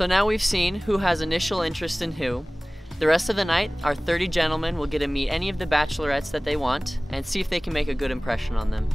So now we've seen who has initial interest in who. The rest of the night, our 30 gentlemen will get to meet any of the bachelorettes that they want and see if they can make a good impression on them.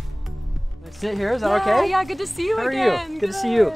Sit here, is that yeah, okay? Yeah, good to see you How again. are you? Good, to see you.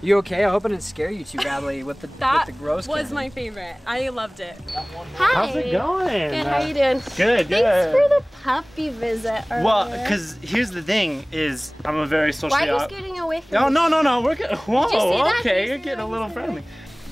You okay? I hope I didn't scare you too badly with the, That with the gross That was candy. my favorite. I loved it. Hi. How's it going? Good, how you doing? Good, Thanks good. for the puppy visit. Well, because here's the thing: is I'm a very socially. Why are you getting away from No, me? no, no, no. We're good. Whoa, Did you see that? Okay, you you're getting a little friendly.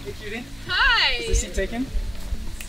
Hey, cutie. Hi. Is the seat taken?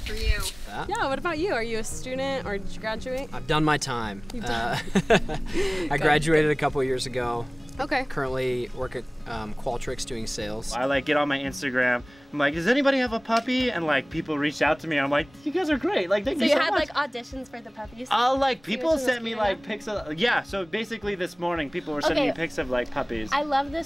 For you. Yeah, what about you? Are you a student or did you graduate? I've done my time. You've Uh, I graduated a couple years ago. Okay. Currently work at um, Qualtrics doing sales. I like get on my Instagram. I'm like, does anybody have a puppy? And like people reach out to me. I'm like, you guys are great. Like, thank So you you so had much. like auditions for the puppies? Uh, like people sent me supposed to like pics of yeah. So basically this morning people were sending Okay. me pics of like puppies. I love this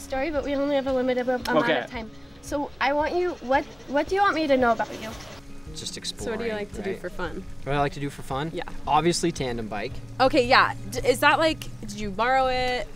story, but we only have a limited amount Okay. of time. So I want you. What What do you want me to know about you? Just So exploring. what do you like to do for fun? What do I like to do for fun? Yeah. Obviously tandem bike. Okay, yeah. D- is that like, did you borrow it?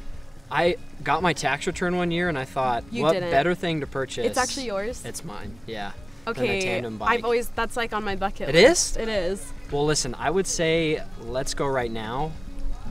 I got my tax return one year and I thought, You what didn't. better thing to purchase? It's actually yours. It's mine. Yeah. okay. tandem bike. I've always that's like on my bucket. It list. is? It is. Well, listen, I would say let's go right now.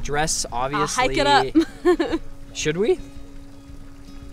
Dress obviously. Uh, hike it up. Should we?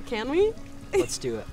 Can we? Let's do it.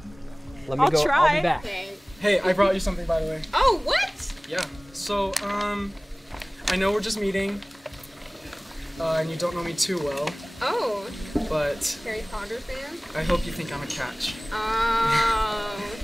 Let me I'll go. I'll try. be back. Hey, I brought you something by the way. Oh, what? Yeah. So, um, I know we're just meeting, uh, and you don't know me too well, Oh, but Harry Potter fan. I hope you think I'm a catch. Oh,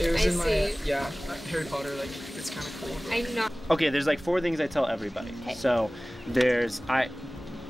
It was I in my yeah, Harry Potter. Like, it's kind of cool. I'm not. Okay, there's like four things I tell everybody. So there's I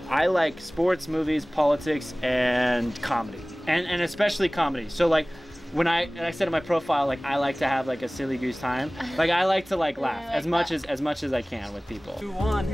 I like sports, movies, politics, and comedy, and and especially comedy. So like when I and I said in my profile like I like to have like a silly goose time. Like I like to like laugh like as much as as much as I can with people. Two one.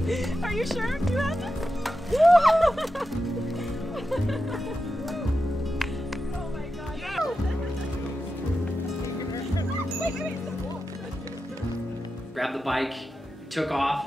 Are you sure you have it? Grabbed the bike, took off.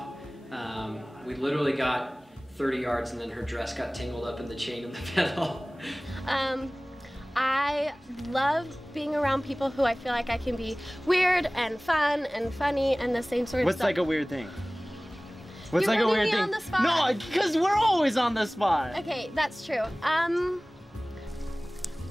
Um, we literally got 30 yards, and then her dress got tangled up in the chain of the pedal. Um, I love being around people who I feel like I can be weird and fun and funny and the same sort of What's stuff. like a weird thing? What's You're like a weird me thing? on the spot. No, because we're always on the spot. Okay, that's true. Um,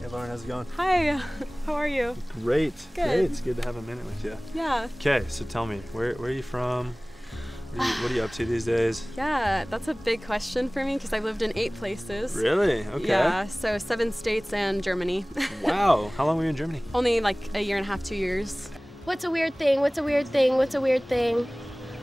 Hey Lauren, how's it going? Hi. How are you? Great. Good. Great. It's good to have a minute with you. Yeah. Okay, so tell me, where, where are you from? What are you, what are you up to these days? Yeah, that's a big question for me because I've lived in eight places. Really? Okay. Yeah, so seven states and Germany. Wow. How long were you in Germany? Only like a year and a half, two years. what's a weird thing? What's a weird thing? What's a weird thing?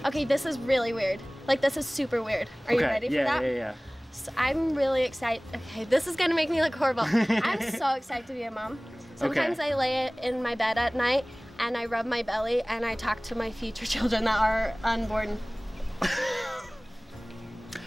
Okay, this is really weird. Like this is super weird. Are you okay. ready for that? Yeah, yeah, So I'm really excited. Okay, this is gonna make me look horrible. I'm so excited to be a mom. Sometimes I lay it in my bed at night and I rub my belly and I talk to my future children that are unborn. Is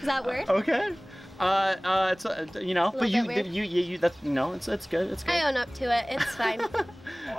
that weird? Okay. Uh, uh, it's uh, you know, but you, bit you, you, you, that's you know, it's it's good, it's good. I own up to it. It's fine.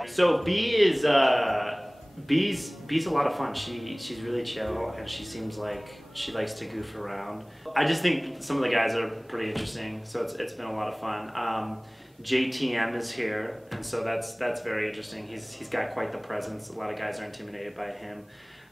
So B is uh, B's B's a lot of fun. She she's really chill and she seems like she likes to goof around. I just think some of the guys are pretty interesting. So it's it's been a lot of fun. Um, JTM is here, and so that's that's very interesting. He's he's got quite the presence. A lot of guys are intimidated by him.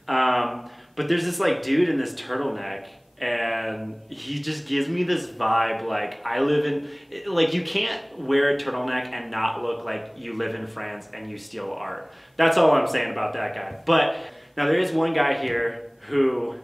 Um, but there's this like dude in this turtleneck and he just gives me this vibe like I live in like you can't wear a turtleneck and not look like you live in France and you steal art. That's all I'm saying about that guy. But now there is one guy here who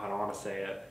I don't want to say it.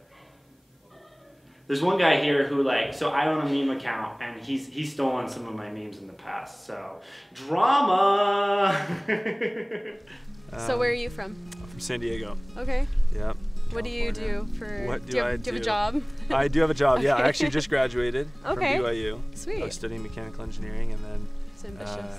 There's one guy here who like so I own a meme account and he's he's stolen some of my memes in the past. So drama. so where are you from? From San Diego. Okay. Yep. What do you do for? What do, do you have, I do you have a job? I do have a job. Yeah, I actually just graduated Okay. from BYU. Sweet. I was studying mechanical engineering, and then It's ambitious. uh,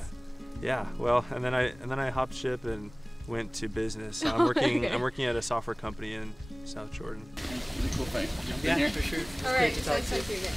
yeah, well, and then I and then I hopped ship and went to business. So I'm working. Okay. I'm working at a software company in South Jordan. Really cool thing. Jump Yeah, in here. for sure. All right. So nice to meet you.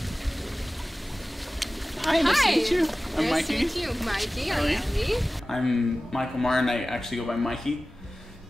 Hi, nice to meet you. I'm nice Mikey. to meet you, Mikey. Are you? I'm Emily. I'm Michael Martin. I actually go by Mikey.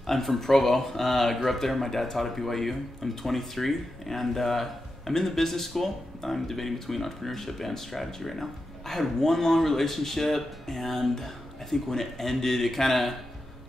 I'm from Provo. Uh, grew up there. My dad taught at BYU. I'm 23, and uh, I'm in the business school. I'm debating between entrepreneurship and strategy right now. I had one long relationship, and I I think when it ended, it kind of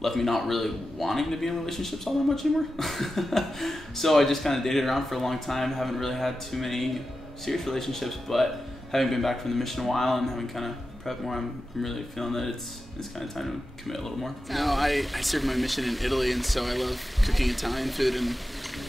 left me not really wanting to be in relationships all that much anymore. so I just kind of dated around for a long time. Haven't really had too many serious relationships, but having been back from the mission a while and having kind of prepped more, I'm, I'm really feeling that it's it's kind of time to commit a little more. No, I, I served my mission in Italy, and so I love cooking Italian food, and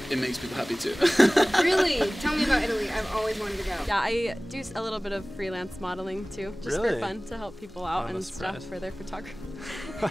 it makes people happy too. really? Tell me about Italy. I've always wanted to go. Yeah, I do a little bit of freelance modeling too, just Really? for fun to help people out Oh, and stuff for their photography.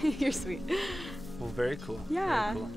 You're sweet. Well, very cool. Yeah. Very cool.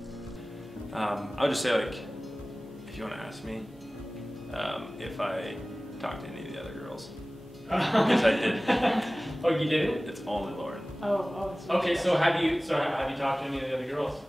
Um, I would just say, like, if you want to ask me, um, if I talked to any of the other girls, because I did. Oh, you did it? It's only Lauren. Oh, oh. Okay, so have you so have, have you talked to any of the other girls?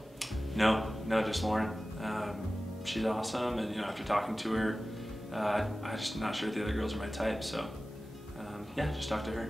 No, no, just Lauren. Um, she's awesome, and you know, after talking to her, uh, I'm just not sure if the other girls are my type. So, um, yeah, just talk to her.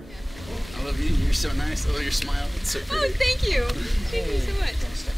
I love you. You're so nice. I love your smile. It's so Oh, thank you. Thank you so much.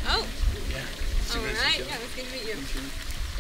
Oh, Yeah. all Super nice right. Yeah, it was good to meet you.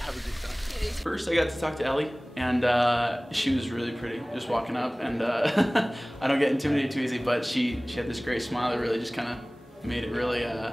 Have a good time. First, I got to talk to Ellie, and uh, she was really pretty. Just walking up, and uh, I don't get intimidated too easy, but she she had this great smile that really just kind of made it really uh,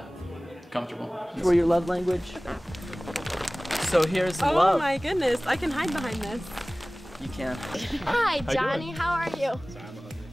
comfortable. For your love language. So here's some Oh love. my goodness, I can hide behind this. You can. Hi, Johnny. How are you?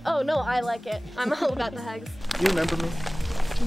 Oh no, I like it. I'm all about the hugs. You remember me?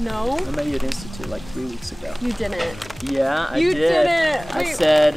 No, I met you at Institute like three weeks ago. you didn't. Yeah, I You did. didn't. I Wait. said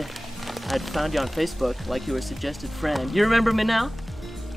I'd found you on Facebook like you were a suggested friend. You remember me now?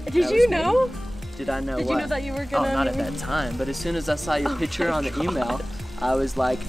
Did That you was me. know? Did I know Did what? you know that you were Oh, gonna? Oh, not at that time, but as soon as I saw your Oh picture my on the God. email, I was like,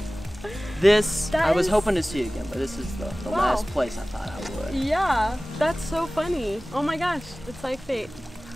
this, I was is- hoping to see you again, but this is the, the Wow. last place I thought I would. Yeah, that's so funny. Oh my gosh, it's like fate.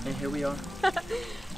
And here we are.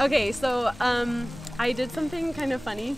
Okay, so um, I did something kind of funny.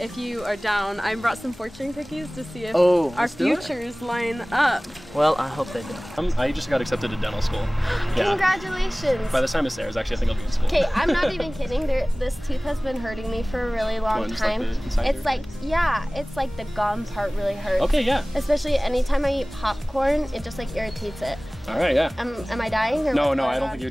If you are down, I brought some fortune cookies to see if Oh, our let's do it. futures line up. Well, I hope they do. Um, I just got accepted to dental school. Yeah. Congratulations. By the time it's there, it's actually, I think I'll be in school. Okay, I'm not even kidding. There, this tooth has been hurting me for a really long What, just like time. it's here? like, yeah, it's like the gum part really hurts. Okay, yeah. Especially anytime I eat popcorn, it just like irritates it. All right, yeah. Am, am I dying or No, no, I don't on? think you're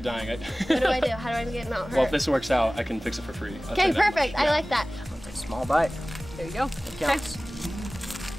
dying. I, What do I do? How do I get it not hurt? well, if this works out, I can fix it for free. Okay, say that perfect. I Yeah. like that. Small bite. There you go. It counts.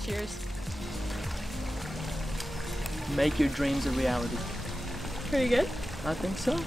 Cheers. Make your dreams a reality. Pretty good. I think so.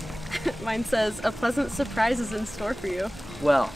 Mine says a pleasant surprise is in store for you. Well,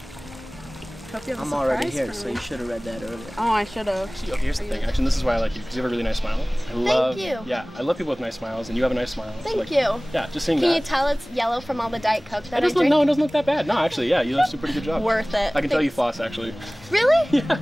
Hope you have a I'm already here, so you should have read that earlier. Oh, I should have. See, okay, here's the thing. Actually, this is why I like you because you have a really nice smile. I love. Thank you. Yeah, I love people with nice smiles, and you have a nice smile. So, Thank like, you. Yeah, just seeing Can you tell it's yellow from all the Diet Coke it that I doesn't look, drink? no, it doesn't look that bad. No, actually, yeah, you do a pretty good job. Worth it. I can tell you floss, actually. Really? Yeah.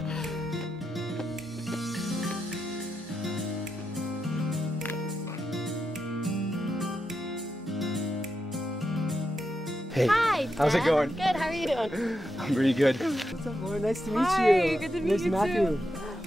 Hey, Hi. How's it going? Good. How are you doing? I'm pretty good. What's up, Lauren? Nice to meet Hi, you. good to meet nice you Matthew. too.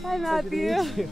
Hi, Matthew. Good to meet you.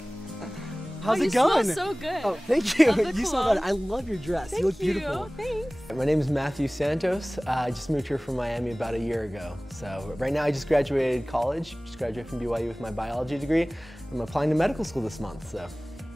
How's oh, it you going? Smell so good. Oh, thank you. You smell good. I love your dress. Thank you look beautiful. Thanks. My name is Matthew Santos. Uh, I just moved here from Miami about a year ago. So right now I just graduated college. Just graduated from BYU with my biology degree. I'm applying to medical school this month. So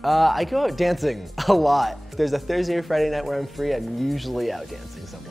uh, I go out dancing a lot. If there's a Thursday or Friday night where I'm free, I'm usually out dancing somewhere.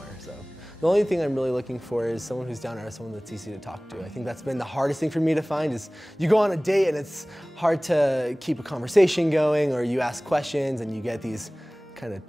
So the only thing I'm really looking for is someone who's down to earth, someone that's easy to talk to. I think that's been the hardest thing for me to find is you go on a date and it's hard to keep a conversation going or you ask questions and you get these kind of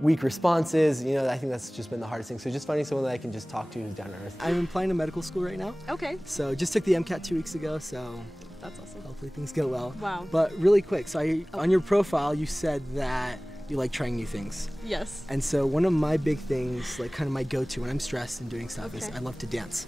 weak responses. You know, I think that's just been the hardest thing. So just finding someone that I can just talk to who's down to earth. I'm applying to medical school right now. Okay. So just took the MCAT two weeks ago, so That's awesome. hopefully things go well. Wow. But really quick, so I, oh. on your profile you said that you like trying new things. Yes. And so one of my big things, like kind of my go-to when I'm stressed and doing stuff, is I love to dance.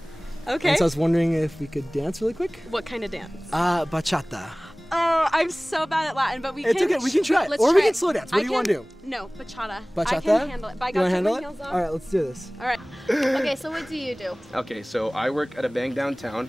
Okay. And so I was wondering if we could dance really quick. What kind of dance? Uh, bachata. Oh, I'm so bad at Latin, but we can. It's okay, we can try it. Let's Or we can it. slow dance. What I do you wanna can- do? No, bachata. Bachata? I can handle it. But I you got wanna handle it? heels on. All right, let's do this. All right. okay, so what do you do? Okay, so I work at a bank downtown,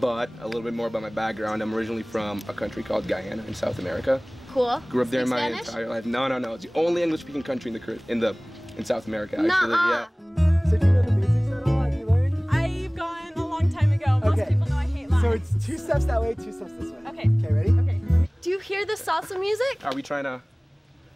but a little bit more about my background. I'm originally from a country called Guyana in South America. Cool. Grew up there Speak my Spanish? entire life. No, no, no. It's the only English-speaking country in the in the in South America. Actually, Nuh-uh. yeah. So do you know the basics at all? Have you learned? I've gone a long time ago. Most Okay. people know I hate Latin. So it's two steps that way, two steps this way. Okay. Okay, ready? Okay. Do you hear the salsa music? Are we trying to?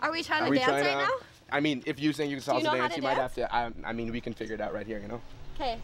Are we trying to we dance trying right to? now? I mean, if you saying you can Do you salsa know dance, to you might have to. I, I mean, we can figure it out right here. You know. Okay.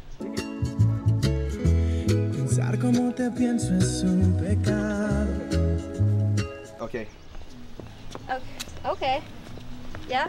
Pensar como te pienso es un pecado. Okay. Okay. Okay. Yeah.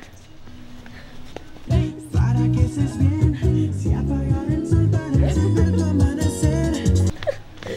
Para que estés bien, si apagar el sol para encender tu amanecer.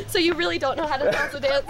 So you really don't know how to salsa dance?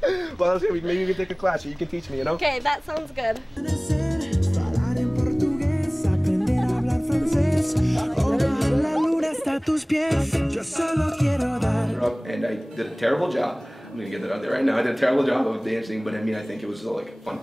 Well, let's see, maybe we can take a class or you can teach me, you know? Okay, that sounds good. Hablar en portugués, aprender a hablar francés. O bajar la luna hasta tus pies. Yo solo quiero dar. Up and I did a terrible job. I'm gonna get that out there right now. I did a terrible job of dancing, but I mean, I think it was still like fun.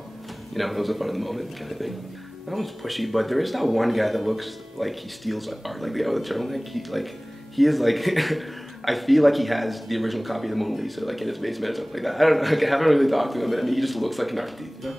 You know, it was a fun of the moment kind of thing. That one's pushy, but there is that one guy that looks like he steals art, like the guy with the turtleneck. He like, he is like, I feel like he has the original copy of the Mona Lisa like in his basement or something like that. I don't know. Like, I haven't really talked to him, but I mean, he just looks like an art thief, you know.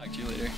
Talk to you later.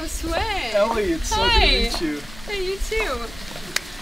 Oh, sweet. Ellie, it's so good to meet you. Hey, you too.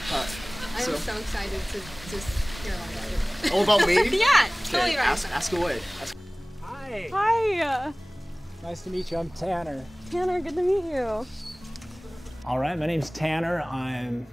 Hi. I'm So- so, excited to just hear all about it. All about me? yeah, tell Okay, me about ask, ask away. Ask- Hi. Hi. Nice to meet you. I'm Tanner. Tanner, good to meet you. All right, my name's Tanner. I'm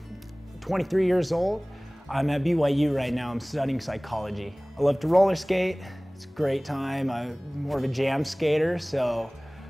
23 years old. I'm at BYU right now. I'm studying psychology. I love to roller skate. It's a great time. I'm more of a jam skater, so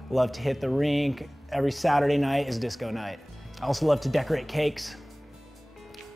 I love to hit the rink. Every Saturday night is disco night. I also love to decorate cakes.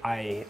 I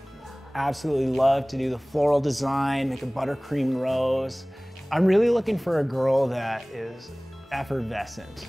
absolutely love to do the floral design, make a buttercream rose. I'm really looking for a girl that is effervescent.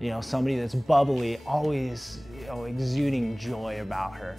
You know, somebody that's bubbly, always you know, exuding joy about her.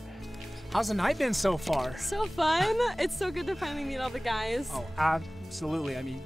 How's the night been so far? So fun. It's so good to finally meet all the guys. Oh, absolutely. I mean,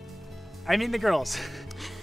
I mean the girls.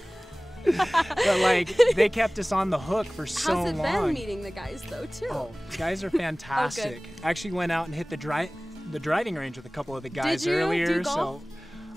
but like, they kept us on the hook for so long. How's it long. been meeting the guys though too? Oh, the guys are oh, fantastic. I actually went out and hit the dri- the driving range with a couple of the guys you? Do you earlier. golf? So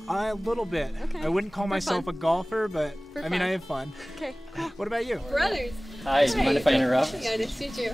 a little bit. Okay. I wouldn't call For myself fun. a golfer, but For I mean fun. I have fun. Okay, cool. What about you? Brothers. Hi, do you mind if I interrupt? Yeah, nice to meet you.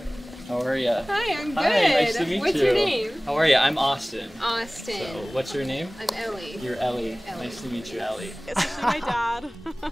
How are you? Hi, I'm good. Hi, nice to meet What's you. your name? How are you? I'm Austin. Austin. So, what's your name? I'm Ellie. You're Ellie. Ellie. Nice to meet you, Ellie. Especially my dad.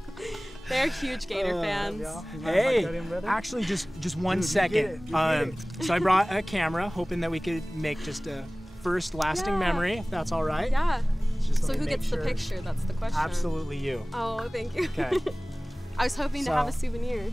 They're huge Gator fans. Hey, actually, just just one Dude, second. get it, you get um, so I brought a camera, hoping that we could make just a first lasting Yeah. memory, if that's all right. Yeah. Just So who gets sure. the picture? That's the question. Absolutely you. Oh, thank you. Okay. I was hoping to have a souvenir.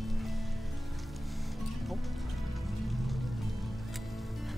Oh.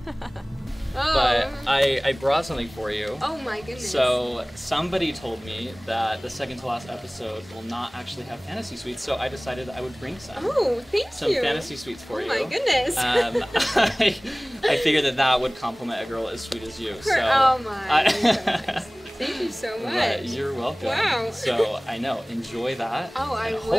But I, I brought something for you. Oh my goodness. So somebody told me that the second to last episode will not actually have fantasy suites, so I decided I would bring some. Oh, thank some you. Some fantasy suites for Oh you. Oh my goodness. Um, I, I figured that that would compliment a girl as sweet as you. So oh my I- Thank you so But much. you're welcome. Wow. So I know, enjoy that. Oh, I and will.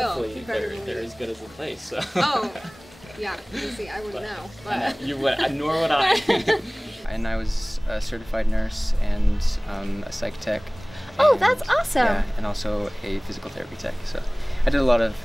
Hopefully they're, they're as good as the place. So. Oh, yeah. You see, I wouldn't know, but you would, nor would I. and I was a certified nurse and um, a psych tech. Oh, and- that's awesome. Yeah, and also a physical therapy tech. So I did a lot of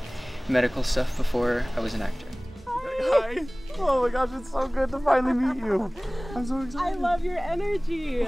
medical stuff before I was an actor. Hi. Oh my gosh, it's so good to finally meet you. I'm so excited. I love your energy.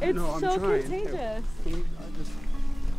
It's No, I'm so trying. contagious.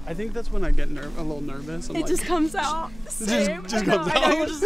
I think that's when I get ner- a little nervous. I'm It like, just comes out. It just- Same. just I know, comes I know, out. you're just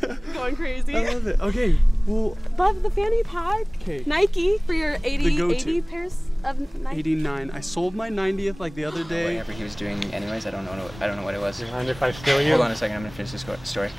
like going crazy. I love it. Okay, well, Love the fanny pack. 'Kay. Nike for your 80, 80 pairs of Nike. 89. I sold my 90th like the other day. Whatever he was doing, anyways, I don't know. I don't know what it was. mind if I steal you? Hold on a second. I'm gonna finish this story.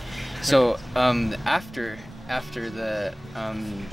So um, after after the um,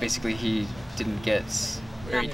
basically he didn't get. Very,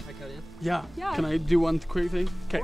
Yeah. Yeah. Can I do one quick thing? Okay.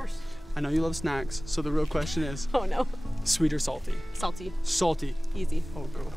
I know you love snacks, so the real question is Oh no. sweet or salty? Salty. Salty. Easy. Oh, girl.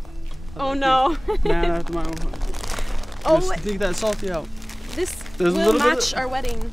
Oh no. Man after my own heart. Oh, Just wait. dig that salty out. This There's a will little bit of- match our wedding.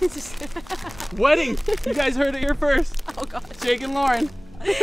Wedding! You guys heard it here first. Oh god. Jake and Lauren. You're so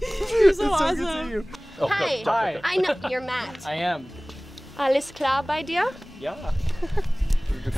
It's so good to see you. Oh, Hi. Hi. I know you're Matt. I am. Alles klar bei dir?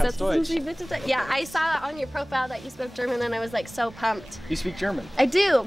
Ja. Setzen Sie bitte da- Yeah, I saw that on your profile that you spoke German and I was like so pumped. You speak German. I do.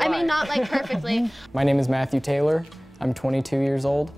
I mean, not like perfectly. My name is Matthew Taylor. I'm 22 years old.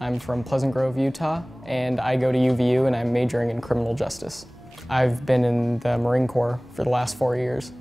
I'm from Pleasant Grove, Utah, and I go to UVU and I'm majoring in criminal justice. I've been in the Marine Corps for the last four years.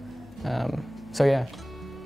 Um, so yeah,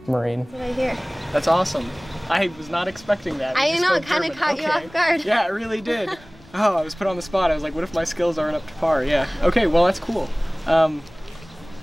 Marine. Right here. That's awesome. I was not expecting that. I You know, it kinda German. caught you off guard. Yeah, it really did. Oh, I was put on the spot. I was like, what if my skills aren't up to par? Yeah. Okay, well that's cool. Um,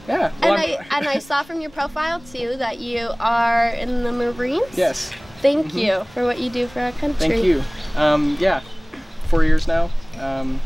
yeah. Well, And I'm- and I saw from your profile too that you are in the Marines. Yes. Thank Mhm. you for what you do for our country. Thank you. Um, yeah, four years now. Um,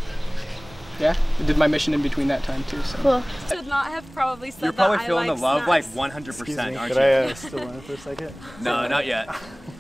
yeah, I did my mission in between that time too. So. Cool. Should not have probably said You're probably that I feeling like the love snacks. like 100%, aren't Could I you? uh, still learn for a second? No, not yet.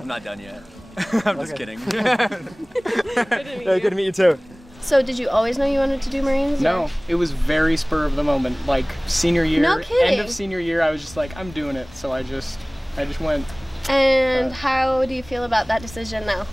I'm not done yet. I'm just Okay. kidding. Yeah, good to meet you too. So did you always know you wanted to do Marines? or- No, it was very spur of the moment. Like senior year, No end of senior year, I was just like, I'm doing it. So I just, I just went. And how do you feel about that decision now?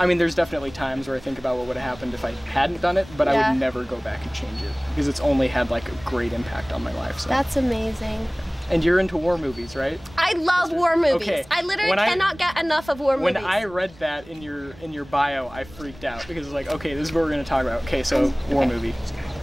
I mean, there's definitely times where I think about what would have happened if I hadn't done it, but I would never go back and change it because it's only had like a great impact on my life. So. That's amazing. And you're into war movies, right? I love war movies. Okay, I literally when I- cannot get enough of war When movies. When I read that in your in your bio, I freaked out because it's like, okay, this is what we're gonna talk about. Okay, so war movie.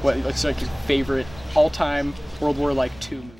What looks like your favorite all-time World War like two movie?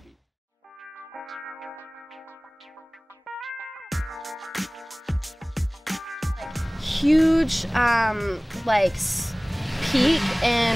Huge, um, like peak in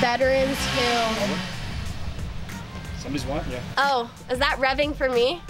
veterans who. Somebody's one, yeah. Oh, is that revving for me?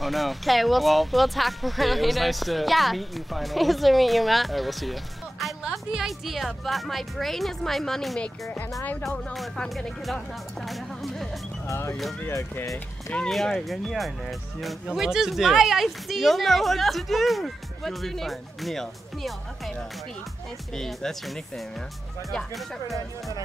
Oh no. Okay, we'll Well, we'll talk more hey, later. it was nice to yeah. meet you finally. nice to meet you, Matt. All right, we'll see you. I love the idea, but my brain is my moneymaker, and I don't know if I'm gonna get on that without a helmet. Oh, you'll be okay. You're in the ER, you're in the ER nurse. You'll, you'll know Which what is to do. why I've seen You'll know it. what to do. What's You'll your be name? fine. Neil. Neil. Okay. Yeah. B. Nice to meet you. B, that's your nickname, yeah? Yeah. Sure.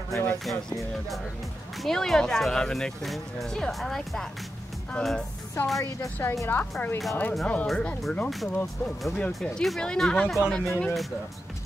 My nickname's Neilio Dragon. Neilio also Dragon. have a nickname? Yeah. Cute. I like that. Um, so are you just showing it off, or are we going? Oh for a no, we're, spin? we're going for a little spin. You'll be okay. Do you really we not have won't the go on the helmet for main road though.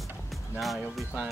No, you'll be fine.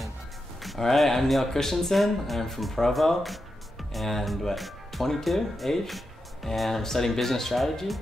All right, I'm Neil Christensen. I'm from Provo, and what, 22 age, and I'm studying business strategy.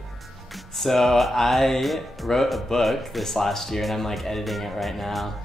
So I wrote a book this last year, and I'm like editing it right now,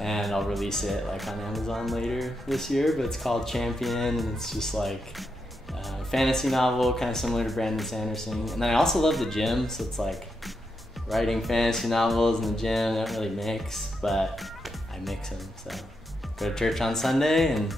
and I'll release it like on Amazon later this year. But it's called Champion, and it's just like a fantasy novel, kind of similar to Brandon Sanderson. And then I also love the gym, so it's like writing fantasy novels in the gym. Don't really mix, but mix them. So go to church on Sunday and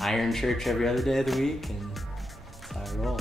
iron church every other day of the week, and that's how I roll.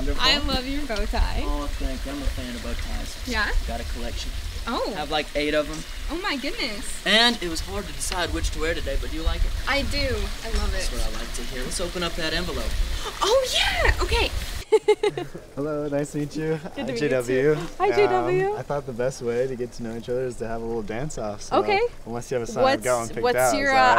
Wonderful. I love your bow tie. Oh, thank you. I'm a fan of bow ties. Yeah? Got a collection. Oh. I Have like eight of them. Oh my goodness. And it was hard to decide which to wear today, but do you like it? I do. I love it. That's what I like to hear. Let's open up that envelope. Oh yeah. Okay. Hello, nice to meet you. Good to I'm meet you JW. too. Hi, JW. Um, I thought the best way to get to know each other is to have a little dance off. So Okay. Unless you have a song What's- going picked what's out. your, uh, right?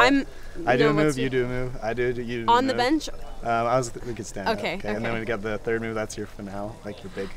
I'm- I do no, a move, you do a move, I do, you do On a the bench? Um, I was, we could stand Okay, up. Okay. And then okay. we got the third move. That's your finale, like your big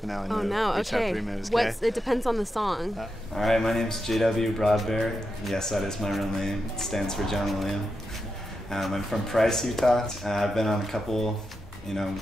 finale Oh move. no. Each have Okay. three moves. What's it depends on the song. All right, my name's JW Broadbear. Yes, that is my real name. It stands for John William. Um, I'm from Price, Utah. Uh, I've been on a couple, you know,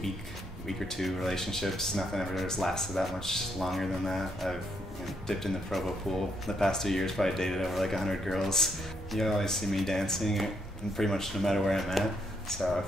week, week or two relationships. Nothing ever has lasted that much longer than that. I've you know, dipped in the Provo pool the past two years. Probably dated over like 100 girls. You always see me dancing, and pretty much no matter where I'm at. So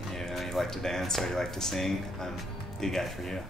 if you know you like to dance or you like to sing, I'm the guy for you.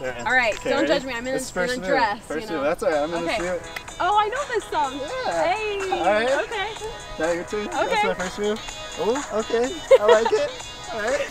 All right, Okay, don't judge me. I'm in, This a, first in a dress. First you know. move. That's all right. I'm in the okay. suit. Oh, I know this song. Hey. All right. Okay. Now your turn. Okay. That's my first move. Oh, okay. I like it. All right.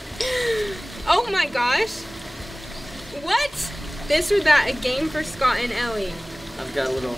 Oh my gosh. What? This or that? A game for Scott and Ellie. I've got a little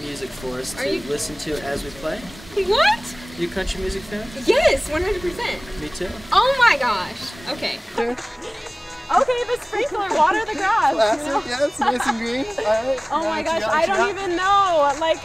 music for us Are to you- listen to as we play. What? You a country music fan? Yes, 100%. Me too. Oh my gosh. Okay. Okay, the sprinkler, water the grass. Classic, you know? yeah, it's nice and green. All right. Oh my gosh, got, I don't got? even know. Like,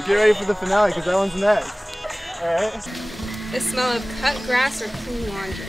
Get ready for the finale because that one's next. All right. The smell of cut grass or clean laundry.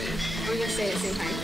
We're gonna say it at the same time.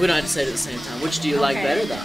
We don't have to say it at the same time. Which do you like better though?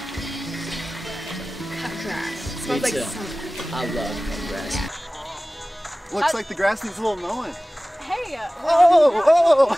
Cut grass. Me smells like too. summer. I love cut grass. Looks like the grass needs a little mowing. Hey. uh, Oh,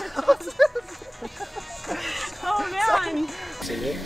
oh man.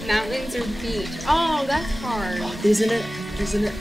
Mountains or beach? Oh, that's hard. Isn't it? Isn't it?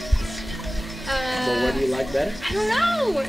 Uh, But what do you like better? I don't know.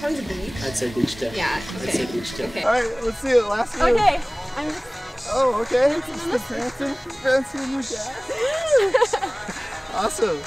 Sounds a beach. I'd say beach too. Yeah, I'd say beach too. Okay. All right, let's see it. Last move. Okay. I'm just. Oh, okay. Just the prancing, prancing in your awesome.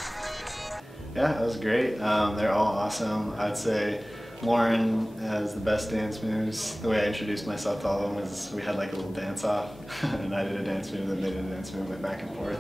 Yeah, that was great. Um, they're all awesome. I'd say Lauren has the best dance moves. The way I introduced myself to all of them was we had like a little dance off, and I did a dance move, then they did a dance move, went back and forth.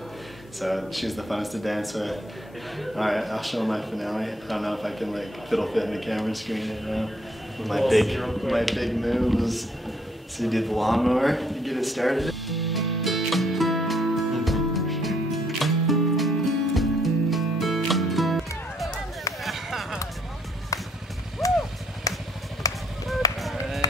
So uh, she's the funnest to dance with. All right, I'll show my finale. I don't know if I can like it'll fit in the camera screen right now. My big, my big move was so you did the lawnmower to get it started.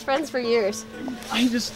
Best friends for years? I just,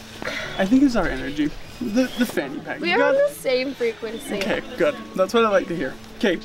I think it's our energy. The, the fanny pack. We You are got- on the same frequency. Okay, good. That's what I like to hear. Okay,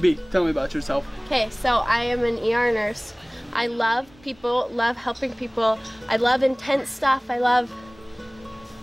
B, tell me about yourself. Okay, so I am an ER nurse. I love people, love helping people. I love intense stuff. I love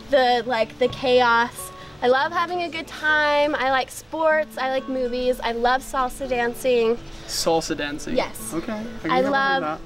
the like the chaos. I love having a good time. I like sports. I like movies. I love salsa dancing. Salsa dancing. Yes. Okay. I behind love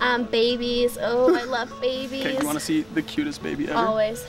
um, babies. Oh, I love babies. Okay, you want to see the cutest baby ever? Always.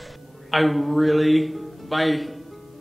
I really, my,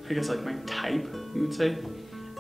I guess like my type, you would say,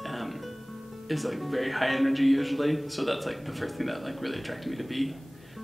um, is like very high energy usually. So that's like the first thing that like really attracted me to B.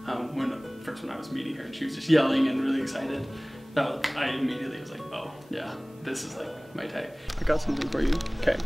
Um, when first when I was meeting her and she was just yelling and really excited, that was, I immediately was like, oh yeah, this is like my type. I got something for you. Okay,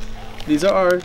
these are our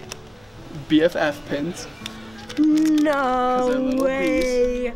BFF pins. No way.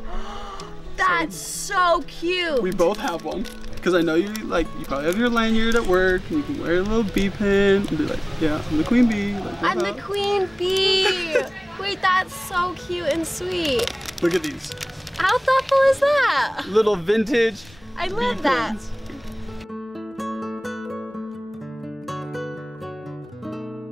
That's so cute. We both have one. Because I know you like you probably have your lanyard at work and you can wear a little bee pin and be like, yeah, I'm the queen bee. Like, I'm the queen bee. Wait, that's so cute and sweet. Look at these How thoughtful is that? little vintage. I love that. pins.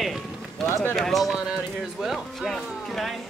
Hey. Well, I What's up, better guys? roll on out of here as well. Yeah. Can I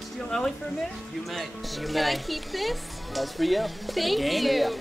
steal Ellie for a minute? You may. You Can I keep this? That's for you. Thank Game? you.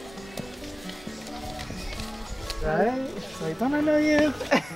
Right? Like, don't I know you?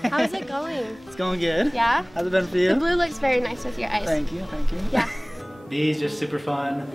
How's it going? It's going good. Yeah? How's it been for you? The blue looks very nice with your eyes. Thank you, thank you. Yeah. B's just super fun,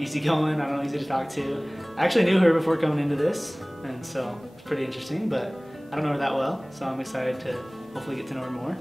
easygoing, I don't know, easy to talk to. I actually knew her before coming into this, and so it's pretty interesting, but I don't know her that well, so I'm excited to hopefully get to know her more.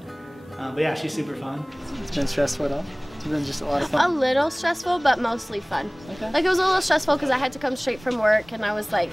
Um, but yeah, she's super fun. It's been stressful at all. It's been just a lot of fun. A little stressful, but mostly fun. Okay. Like it was a little stressful because I had to come straight from work and I was like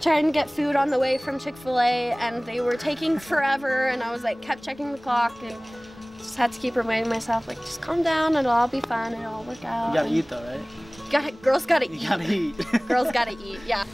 trying to get food on the way from Chick-fil-A and they were taking forever and I was like kept checking the clock and just had to keep reminding myself like just calm down it'll all be fun it'll all work out. You gotta eat though, right? Gotta, girls gotta eat. You gotta eat. girls gotta eat, yeah.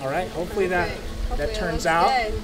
All right. Hopefully that Hopefully that turns out. good.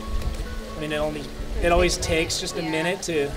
I mean, it only it always takes just a minute to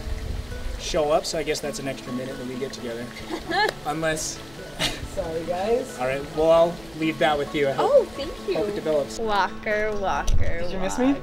show up, so I guess that's an extra minute when we get together. Unless. Sorry, guys. All right. Well, I'll leave that with you. I hope, Oh, thank you. hope it develops. Walker, Walker. Did you miss me?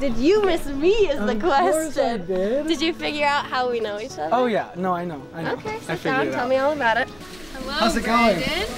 Did you miss me? Is the Of question. course I did. Did you figure out how we know each other? Oh yeah, no, I know, I know. Okay, sit figured down. it Tell out. me all about it. Hello, How's it going? Brandon.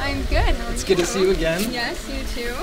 I'm good. How are It's good to see you again. Yes, you too.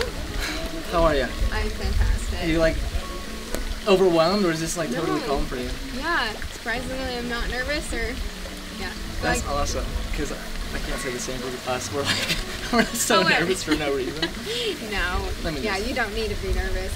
How are you? I'm fantastic. Are you like overwhelmed or is this like totally calm for you? Yeah, surprisingly, I'm not nervous or. Yeah. That's like, awesome. Because I can't say the same for the class. We're like, we're so Oh, nervous for no reason. no. Let me Yeah, guess. you don't need to be nervous.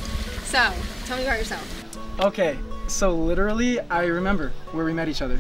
So, tell me about yourself. Okay, so literally, I remember where we met each other.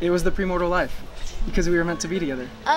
It was the premortal life, because we were meant to be together. Oh,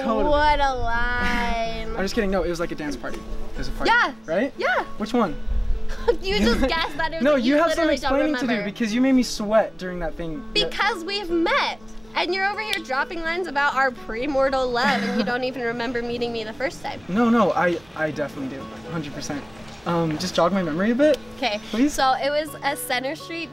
Totally. what a line. I'm just kidding. No, it was like a dance party. It was a party. Yeah. Right? Yeah. Which one? you just guessed that it was No, like you have some explaining to do remember. because you made me sweat during that thing. Yeah. Because we've met. And you're over here dropping lines about our pre-mortal love, and you don't even remember meeting me the first time. No, no, I, I definitely do, 100%. Um, just jog my memory a bit. Okay. Please? So it was a Center Street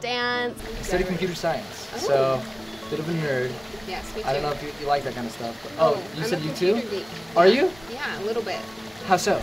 dance. I study computer science, so bit of a nerd. Yes, me I don't know if you, you like that kind of stuff. But, oh, you I'm said a you too? geek. Are you? Yeah, a little bit. How so?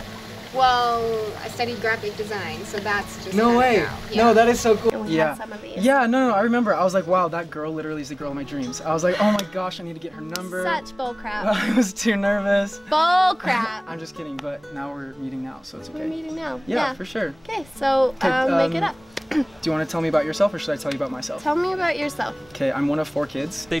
Well, I studied graphic design, so that's just No way. how- No, that is so cool. we yeah. had some of these. Yeah, no, no, I remember. I was like, wow, that girl literally is the girl of my dreams. I was like, oh my gosh, I need to get her number. Such bull crap. I was too nervous. bull crap. I'm just kidding, but now we're meeting now, so it's okay. We're meeting now. Yeah, for sure. Okay, so Okay, um, make it um, up. Do you want to tell me about yourself or should I tell you about myself? Tell me about yourself. Okay, I'm one of four kids. Sei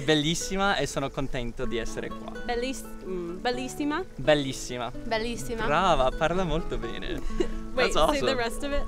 bellissima e sono contento di essere qua. Belliss- mm, bellissima. Bellissima. Bellissima. Brava, parla molto bene. Wait, That's say the rest of it.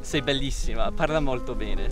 Sei bellissima, parla molto bene.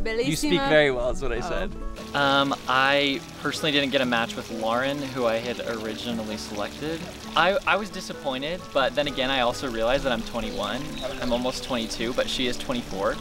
Bellissima. You speak very well, is what I Oh. said. Um, I personally didn't get a match with Lauren, who I had originally selected. I, I was disappointed, but then again, I also realized that I'm 21. I'm almost 22, but she is 24.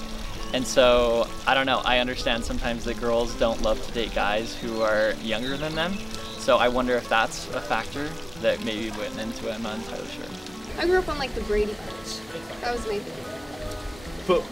And so, I don't know, I understand sometimes that girls don't love to date guys who are younger than them. So I wonder if that's a factor that maybe went into it. I'm not entirely sure. I grew up on like the Brady Bunch. That was my me. But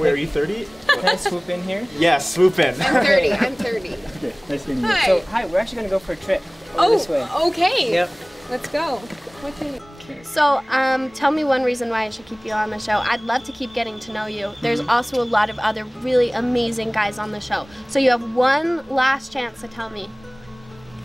wait, are you 30? Can I swoop in here? Yes, swoop in. I'm 30. I'm 30. Okay, nice meeting you. Hi. So, hi, we're actually gonna go for a trip. over Oh, this way. okay. Yep. Let's go. What's your So, um, tell me one reason why I should keep you on the show. I'd love to keep getting to know you. There's Mm-hmm. also a lot of other really amazing guys on the show. So you have one last chance to tell me.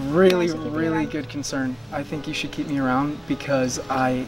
Really, should keep you really good concern. I think you should keep me around because I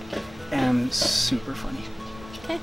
am super funny. Okay.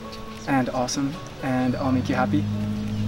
And awesome, and I'll make you happy.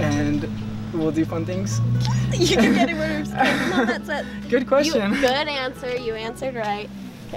And we'll do fun things. you can get it where No, that's it. Good question. You, good answer. You answered right.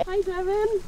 Hi, Devin.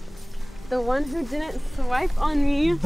The one who didn't swipe on me.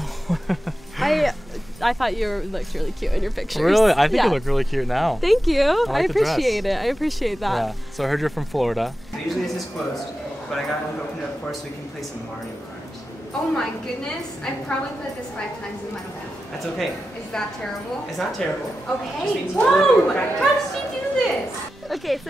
I I thought you looked really cute in your pictures. Really? I think yeah. you look really cute now. Thank you. I, like the dress. appreciate it. I appreciate that. Yeah. So I heard you're from Florida. Usually this is closed, but I got it opened up for us so we can play some Mario Kart. Oh my goodness. I've probably played this five times in my life. That's okay. Is that terrible? It's not terrible. Okay. need to do a little Whoa! How practice. did you do this?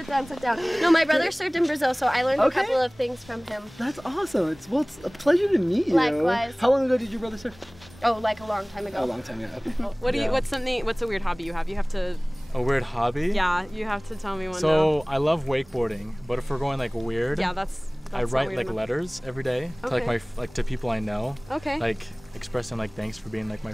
Okay, sit down, sit down. No, my brother served in Brazil, so I learned Okay. a couple of things from him. That's awesome. It's well, it's a pleasure to meet you. Likewise. How long ago did your brother serve? Oh, like a long time ago. A long time ago. Okay. Oh, what do you? Yeah. What's something? What's a weird hobby you have? You have to. A weird hobby? Yeah, you have to tell me one. So I love wakeboarding, but if we're going like weird, Yeah, that's- I that's not write like enough. letters every day to like my like to people I know. Okay. Like expressing like thanks for being like my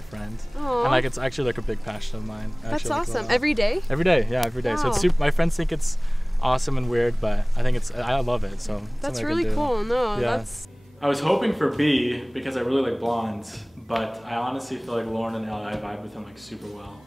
friend. Aw. And like it's actually like a big passion of mine. I That's actually, like, it a awesome. lot. Every day? Every day, yeah, every day. So it's super. My friends think it's awesome and weird, but I think it's I love it. So That's something I can really cool. No, yeah. that's. I was hoping for B because I really like blondes, but I honestly feel like Lauren and Ellie, I vibe with them like super well.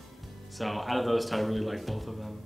So out of those two, I really like both of them.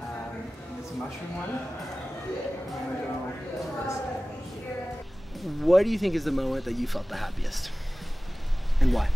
Um, this mushroom one. I'm gonna go this guy. What do you think is the moment that you felt the happiest? And why?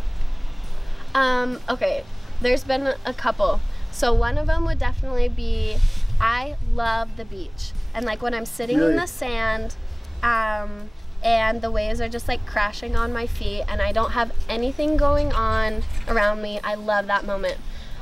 Um, okay, there's been a couple. So one of them would definitely be I love the beach. And like when I'm sitting in the sand, um, and the waves are just like crashing on my feet and I don't have anything going on around me. I love that moment.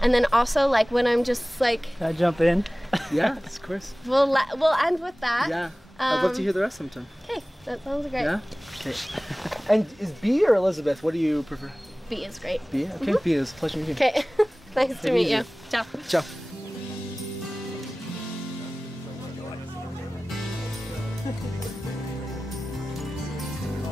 And then also like when I'm just like Can I jump in? Yeah, of course. we'll la- we'll end with that. Yeah. I'd love to Um, hear the rest sometime. Okay, that sounds great. Yeah? Okay. and is B or Elizabeth? What do you prefer? B is great. B? Okay, Mhm. B is pleasure meeting you. Okay. nice to Take it meet you. Ciao. Ciao.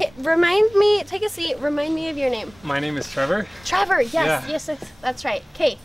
Okay, Remind me, take a seat, remind me of your name. My name is Trevor. Trevor, yes, Yeah. yes, yes, that's right. Okay.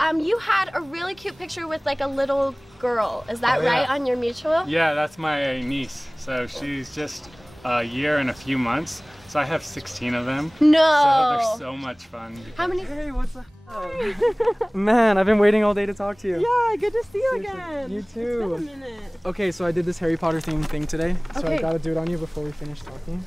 Um, you had a really cute picture with like a little girl. Is that Oh, yeah. right on your mutual? Yeah, that's my niece. So she's just a year and a few months. So I have 16 of them. No. So they're so much fun. How many? Hey, what's up? Man, I've been waiting all day to talk to you. Yeah, good to see you again. You too. It's been a minute. Okay, so I did this Harry Potter theme thing today. So I Okay. gotta do it on you before we finish talking.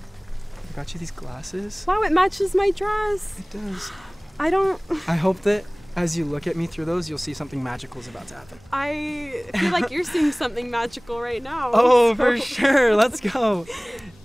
I got you these glasses. Wow, it matches my dress. It does. I don't. I hope that as you look at me through those, you'll see something magical is about to happen. I feel like you're seeing something magical right now. Oh, so- for sure. Let's go.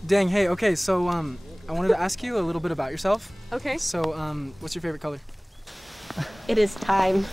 Dang. Hey. Okay. So um, I wanted to ask you a little bit about yourself. Okay. So, um, what's your favorite color? It is time.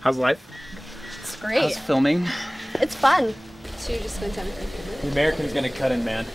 How's life? It's great. How's filming? It's fun. So you just spent time with The American's gonna cut in, man.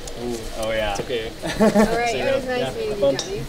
oh yeah. It's okay. All right, it was nice meeting you, Johnny.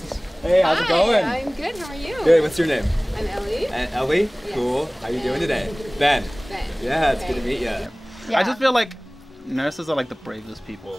Hey, how's Hi, it going? I'm good. How are you? Good. What's your name? I'm Ellie. And Ellie. Cool. How you doing today? Ben. Ben. Yeah, it's good to meet you. Yeah. I just feel like nurses are like the bravest people.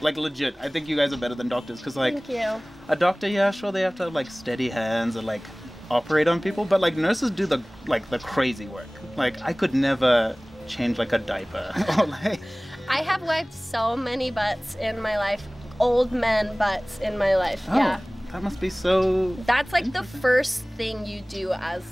Like legit, I think you guys are better than doctors because like Thank you. a doctor, yeah, sure they have to have like steady hands and like operate on people, but like nurses do the like the crazy work. Like I could never change like a diaper or like I have wiped so many butts in my life. Old men butts in my life. oh, Yeah. that must be so. That's like the first thing you do as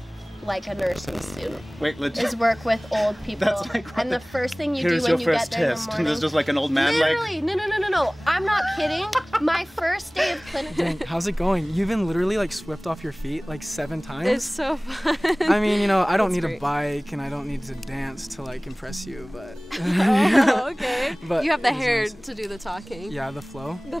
like a nursing student. Wait, legit. Is work with old people. That's like and the first thing you Here's do your when you first get there in the test, and morning. there's just like an old man like. Literally, no, no, no, no, no. I'm not kidding. My first day of clinic. Dang, how's it going? You've been literally like swept off your feet like seven times. It's so fun. I mean, you know, I don't It's need great. a bike and I don't need to dance to like impress you, but. oh, okay. But you have the hair nice. to do the talking. Yeah, the flow. The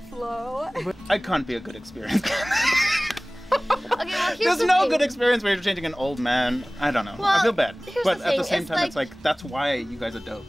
flow. I can't be a good experience. Okay, well, here's There's the no thing. good experience where you're changing an old man. I don't know. I feel bad. But the at the same it's time, it's like- like that's why you guys are dope,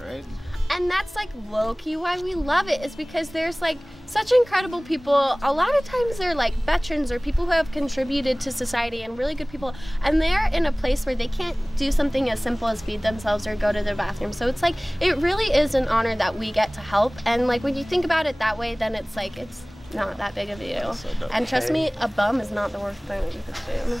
right? And that's like low key why we love it is because there's like such incredible people. A lot of times they're like veterans or people who have contributed to society and really good people. And they're in a place where they can't do something as simple as feed themselves or go to their bathroom. So it's like, it really is an honor that we get to help. And like when you think about it that way, then it's like, it's not that big of a deal. and trust me, a bum is not the worst thing that you could do.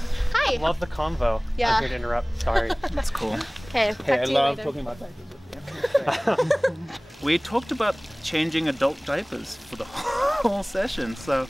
Hi. Love the convo. Yeah. I'm here to interrupt. Sorry. That's cool. Okay, Hey, I love later. talking about diapers with you. we talked about changing adult diapers for the whole session, so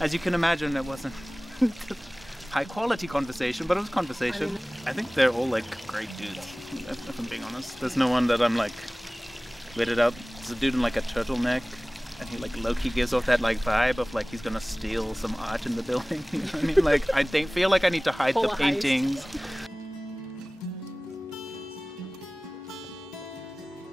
as you can imagine, it wasn't high quality conversation, but it was conversation. I think they're all like great dudes, if, if I'm being honest. There's no one that I'm like weirded out. There's a dude in like a turtleneck. And he like low key gives off that like vibe of like he's gonna steal some art in the building. You know what I mean? Like I think feel like I need to hide Full the heist. paintings.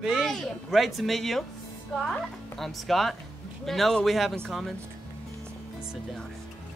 Big, great to meet you. Scott? I'm Scott. You know what we have in common? Sit down.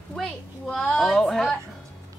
Wait, what? Oh, hey. Uh,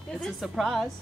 It's is a surprise.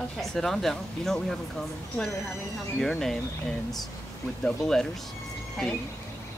Okay. Sit on down. You know what we have in common? What do we have in common? Your name ends with double letters. Okay. B,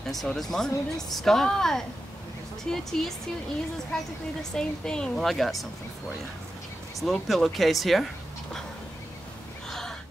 and so does mine. So does Scott. Scott. Two T's, two E's is practically the same thing. Well, I got something for you. It's a little pillowcase here.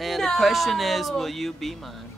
And the question is, will you be mine?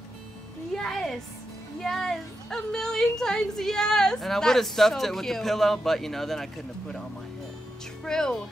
Yes, yes, a million times yes. And I would have stuffed so it with cute. the pillow, but you know, then I couldn't have put it on my head. True.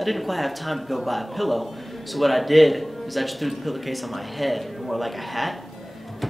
I didn't quite have time to go buy a pillow, so what I did is I just threw the pillowcase on my head and wore like a hat.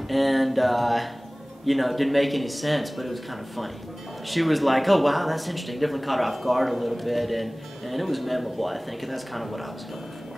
And, uh, you know, it didn't make any sense, but it was kind of funny. She was like, oh wow, that's interesting. Definitely caught her off guard a little bit, and, and it was memorable, I think, and that's kind of what I was going for.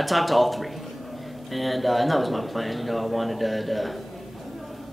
I talked to all three, and, uh, and that was my plan. You know, I wanted to, to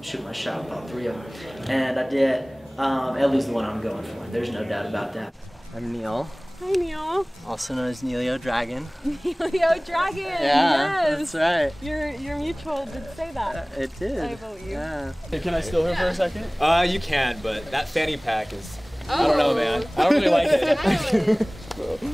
shoot my shot with all three of them. And I did. Um, Ellie's the one I'm going for. There's no doubt about that. I'm Neil, Hi, Neil. also known as Neilio Dragon. Leo Dragon. Yeah, yes. that's right. Your your mutual did say that. It did. I believe. Yeah. Hey, can I steal her for a second? Uh, you can, but that fanny pack is. I don't know, man. I don't really like it.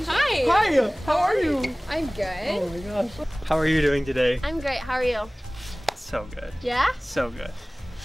Hi. Hi. How are you? I'm good. Oh my gosh. How are you doing today? I'm great. How are you? So good. Yeah? So good.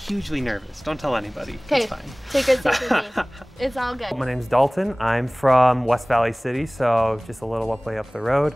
Hugely nervous. Don't tell anybody. Okay. It's fine. Take a seat with me. It's all good. My name's Dalton. I'm from West Valley City, so just a little up way up the road.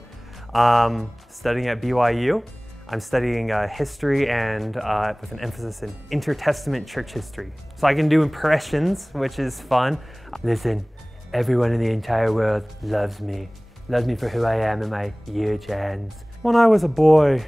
Um, studying at BYU. I'm studying uh, history and uh, with an emphasis in intertestament church history. So I can do impressions, which is fun. Listen, everyone in the entire world loves me. Loves me for who I am and my huge hands. When I was a boy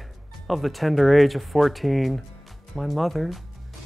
of the tender age of 14, my mother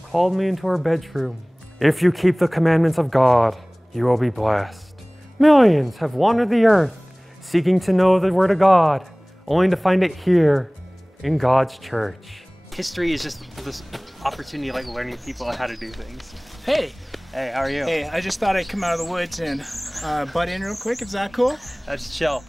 called me into her bedroom. If you keep the commandments of God, you will be blessed. Millions have wandered the earth seeking to know the Word of God, only to find it here in God's church. History is just this opportunity, like learning people how to do things. Hey. Hey, how are you? Hey, I just thought I'd come out of the woods and uh, butt in real quick. Is that cool? That's chill.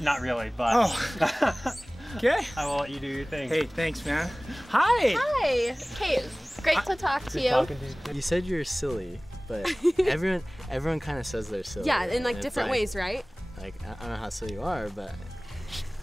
Not really, but. Oh. Okay. I will let you do your thing. Hey, thanks, man. Hi. Hi. Kate, great to talk to you. You said you're silly, but everyone everyone kind of says they're silly. Yeah, in like And it's different ways, right? Like I I don't know how silly you are, but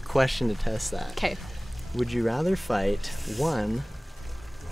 question to test that. Okay. Would you rather fight one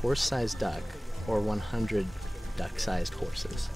horse-sized duck or 100 duck-sized horses?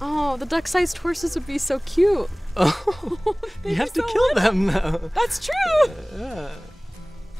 Oh, the duck-sized horses would be so cute. Oh, you have to so kill much. them though. That's true. Yeah.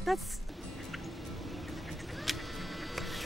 That's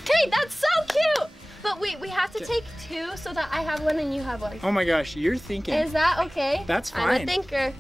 Kate, that's so cute. But wait, we have to take two so that I have one and you have one. Oh my gosh, you're thinking. Is that okay? That's fine. I'm a thinker.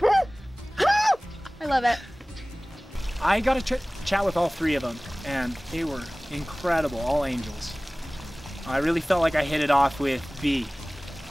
I love it. I got to ch- chat with all three of them, and they were incredible, all angels. I really felt like I hit it off with B.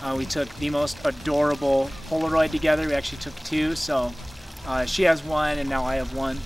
Uh, we took the most adorable Polaroid together. We actually took two, so uh, she has one, and now I have one.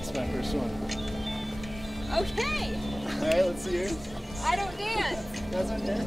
It's my first one. Okay. All right, let's see yours. I don't dance. That's okay.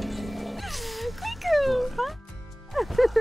Cuckoo.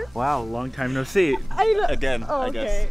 Wow, long time no see. I lo- Again, Oh, I guess.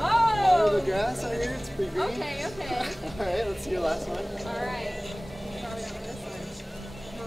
Oh. the grass out here, it's pretty green. Okay, okay. All right, let's see your last one. All right.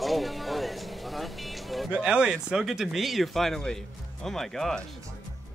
Oh, oh, uh-huh. But Ellie, it's so good to meet you finally. Oh my gosh.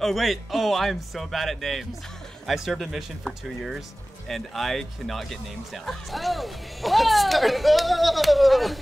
Oh wait, oh I'm so bad at names. I served a mission for two years and I cannot get names down. Oh.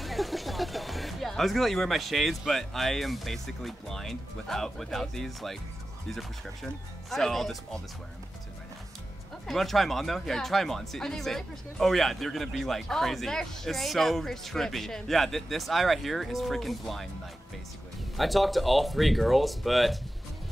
I was gonna let you wear my shades, but I am basically blind without without these. Like these are prescription, so Are I'll just I'll just wear them to right now. Okay. You want to try them on though? Yeah, Yeah. try them on. See, Are they see. really prescription? Oh yeah, they're gonna be like Oh, crazy. they're it's so trippy. Yeah, th- this eye right here is freaking blind, like basically. I talked to all three girls, but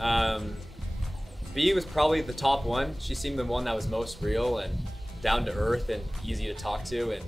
um, B was probably the top one. She seemed the one that was most real and down to earth and easy to talk to. And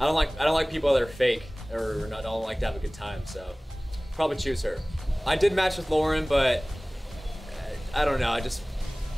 I don't like I don't like people that are fake or not don't like to have a good time. So probably choose her. I did match with Lauren, but I don't know. I just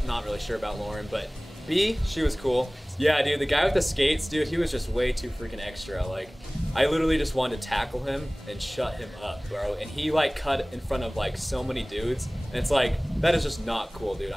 not really sure about Lauren. But B, she was cool. Yeah, dude, the guy with the skates, dude, he was just way too freaking extra. Like, I literally just wanted to tackle him and shut him up, bro. And he like cut in front of like so many dudes, and it's like that is just not cool, dude.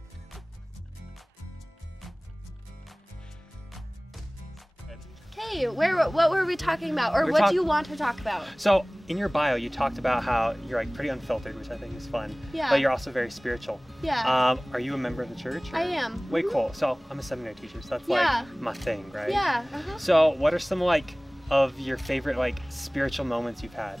Okay, where what were we talking about, or We're what talk- do you want to talk about? So in your bio, you talked about how you're like pretty unfiltered, which I think is fun. Yeah. But you're also very spiritual. Yeah. Um, are you a member of the church? or- I am. Way cool. So I'm a seminary teacher, so that's Yeah. like my thing, right? Yeah. Uh-huh. So what are some like of your favorite like spiritual moments you've had?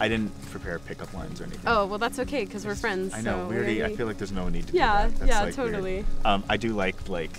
I didn't prepare pickup lines or anything. Oh well, that's okay because we're friends. I know. so we already. I feel like there's no need to. Yeah, do that. Yeah, like, totally. Um, I do like like.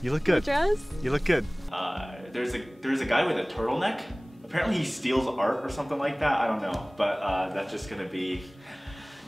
You look good. Dress? You look good. Uh, there's a there's a guy with a turtleneck. Apparently he steals art or something like that. I don't know, but uh, that's just gonna be.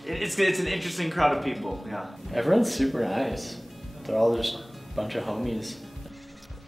it- It's it's an interesting crowd of people. Yeah. Everyone's super nice. They're all just a bunch of homies.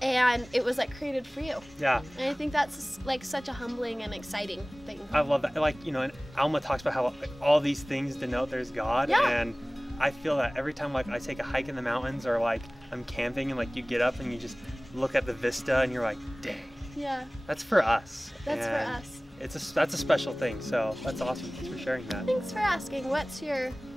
And it was like created for you. Yeah. And I think that's like such a humbling and exciting thing. I love that. Like, you know, and Alma talks about how like, all these things denote there's God. Yeah. And I feel that every time like I take a hike in the mountains or like I'm camping and like you get up and you just look at the vista and you're like, dang, Yeah. that's for us. That's for us. It's a, that's a special thing. So that's awesome. Thanks for sharing that. Thanks for asking. What's your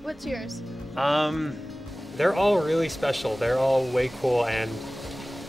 what's yours? Um, they're all really special. They're all way cool and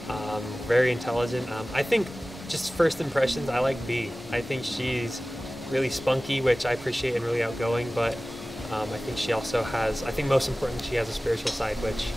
um, very intelligent. Um, I think just first impressions, I like B. I think she's really spunky, which I appreciate, and really outgoing. But um, I think she also has. I think most important, she has a spiritual side, which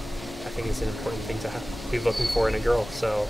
think is an important thing to have, be looking for in a girl. So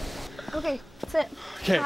Okay, that's it. Okay.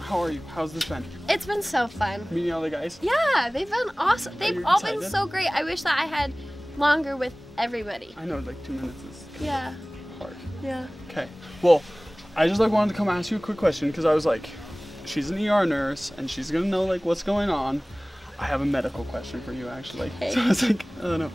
How are you? How's this been? It's been so fun. Meeting all the guys? Yeah, they've been awesome. They've you all been so great. I wish that I had longer with everybody. I know like two minutes is Yeah. hard. Yeah. Okay. Well, I just like wanted to come ask you a quick question because I was like, she's an ER nurse and she's gonna know like what's going on. I have a medical question for you actually. Okay. So I was like, I don't know.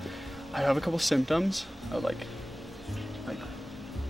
I have a couple symptoms of like, like,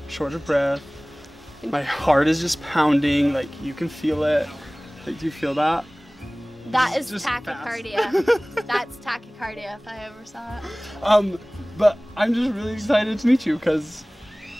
short of breath. My heart is just pounding. Like you can feel it. Like, do you feel that? That is Just tachycardia. That's tachycardia if I ever saw it. Um, but I'm just really excited to meet you because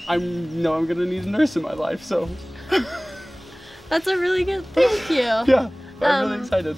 I know I'm gonna need a nurse in my life. So That's a really good thank you. yeah, I'm really Um, excited.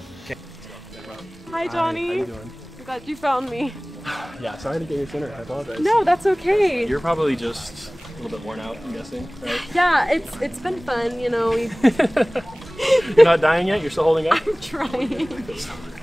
Hi, Johnny. Hi, how you doing? glad you found me. Yeah, sorry to get you sooner. I apologize. No, that's okay. You're probably just a little bit worn out, I'm guessing, right? Yeah, it's it's been fun, you know. You're not dying yet? You're still holding up? I'm trying.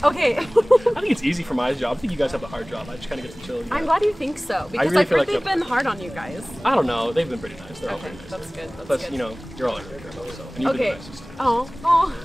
Okay. I think it's easy for my job. I think you guys have a hard job. I just kind of get to chill. I'm glad you think so because really I've feel heard like they've been hard on you guys. I don't know. They've been pretty nice. They're all Okay, pretty nice. that's good. That's Plus, good. you know, you're all Erica, so. And you've Okay. been nice. Oh, oh.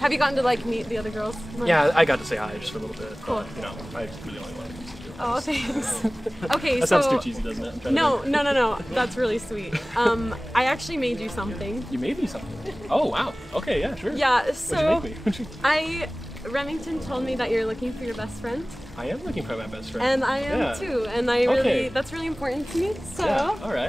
Have you gotten to like meet the other girls? Yeah, I got to say hi just for a little bit. Cool. Uh, you know, I really only wanted to see you. Oh, thanks. Okay, That so sounds too cheesy, doesn't it? I'm trying to no, no, no, no. That's really sweet. Um, I actually made you something. You made me something. Oh, wow. Okay, yeah, sure. Yeah. What'd So you make me? I Remington told me that you're looking for your best friend, I am looking for my best friend. and I am Yeah. too. And I really Okay. that's really important to me. So Yeah, all right.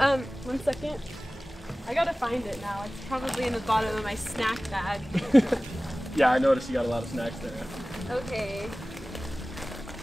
um, one second. I gotta find it now. It's probably in the bottom of my snack bag. Yeah, I noticed you got a lot of snacks there. Okay.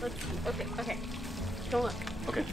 Let's see. Okay, okay. Don't look. Okay.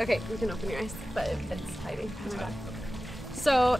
Okay, you can open your eyes, but it's hiding. Oh my god. So,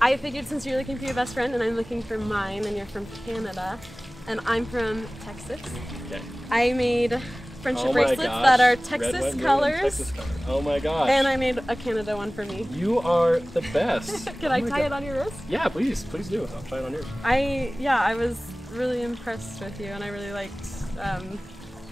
I figured since you're looking for your best friend and I'm looking for mine, and you're from Canada, and I'm from Texas, Okay. I made friendship oh bracelets gosh. that are Texas and colors, Texas colors. Oh my gosh. and I made a Canada one for me. You are the best. Can Oh I tie God. it on your wrist? Yeah, please, please do. I'll try it on yours. I yeah, I was really impressed with you, and I really liked. Um,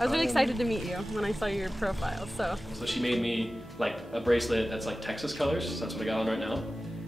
I was really excited to meet you when I saw your profile. So So she made me like a bracelet that's like Texas colors. So that's what I got on right now.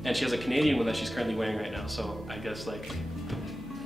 And she has a Canadian one that she's currently wearing right now. So I guess like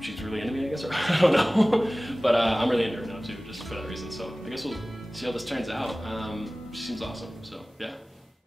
she's really into me, I guess, or I don't know. but uh, I'm really into her now too, just for that reason. So I guess we'll see how this turns out. Um, she seems awesome. So yeah.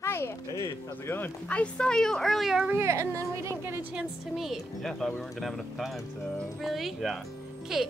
Hi. Hey, how's it going? I saw you earlier over here, and then we didn't get a chance to meet. Yeah, I thought we weren't gonna have enough time, so. Really? Yeah. Kate,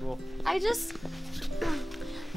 Cool. I just.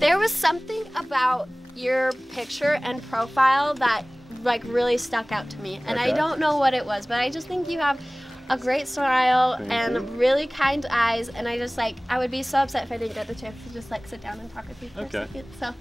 There was something about your picture and profile that, like, really stuck out to me. And I don't know what it was, but I just think you have a great smile Thank and you. really kind eyes. And I just, like, I would be so upset if I didn't get the chance to just, like, sit down and talk with you for Okay. a second. So,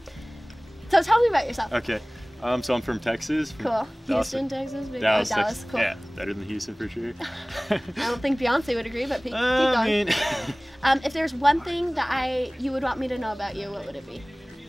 so tell me about yourself. Okay. Um, so I'm from Texas. From Cool. Dallas- Houston, Texas? Big- Dallas, Dallas, Texas. cool. Yeah, better than Houston for sure. I don't think Beyonce would agree, but keep I going. mean- um, if there's one thing that I you would want me to know about you, what would it be?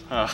Uh,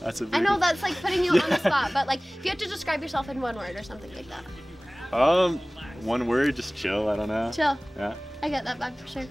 that's a big I know that's like putting you on the spot, but like if you have to describe yourself in one word or something like that. Um, one word, just chill. I don't know. Chill. Yeah. I get that vibe for sure.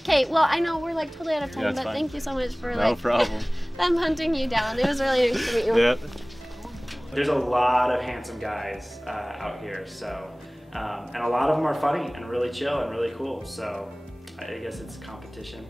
Okay, well I know we're like totally out of time, Yeah, but fine. thank you so much for No like problem. them hunting you down. It was really nice to meet you. Yeah. There's a lot of handsome guys uh, out here, so um, and a lot of them are funny and really chill and really cool. So I guess it's competition.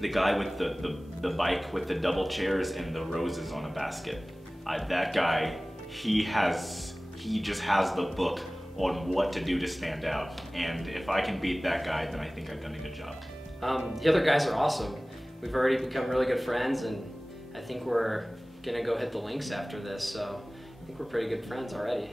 The guy with the, the, the bike with the double chairs and the roses on a basket. I, that guy, he has, he just has the book on what to do to stand out. And if I can beat that guy, then I think I've done a good job. Um, the other guys are awesome. We've already become really good friends, and I think we're gonna go hit the links after this. So I think we're pretty good friends already.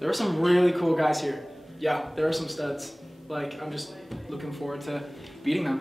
There are some really cool guys here. Yeah, there are some studs. Like, I'm just looking forward to beating them.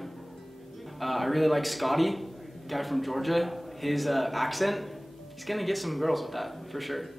Uh, I really like Scotty, guy from Georgia. His uh, accent, he's gonna get some girls with that, for sure.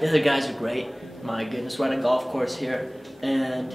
The other guys are great. My goodness, we're at a golf course here, and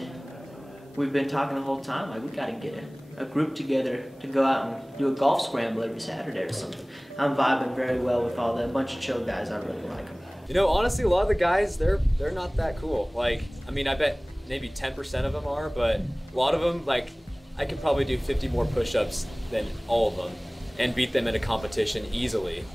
we've been talking the whole time. Like, we gotta get a, a group together to go out and do a golf scramble every Saturday or something. I'm vibing very well with all that. Bunch of chill guys. I really like them. You know, honestly, a lot of the guys, they're they're not that cool. Like, I mean, I bet maybe 10% of them are, but a lot of them, like, I could probably do 50 more push-ups than all of them and beat them in a competition easily.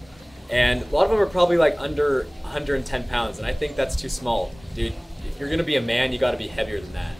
And a lot of them are probably like under 110 pounds, and I think that's too small, dude. If you're gonna be a man, you gotta be heavier than that.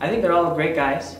I think they're all great guys.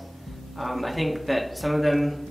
Um, I think that some of them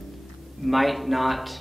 might not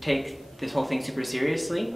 take this whole thing super seriously.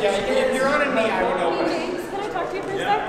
Yeah, if you're on a knee, I would know. James, can I talk to you for a sec?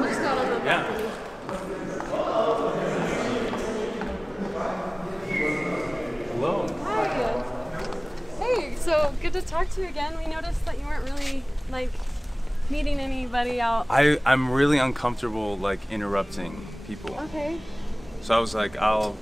What's that on the Yeah. balcony? Hello. Hi. Hey, so good to talk to you again. We noticed that you weren't really like meeting anybody out. I, I'm really uncomfortable like interrupting people. Okay. So I was like, I'll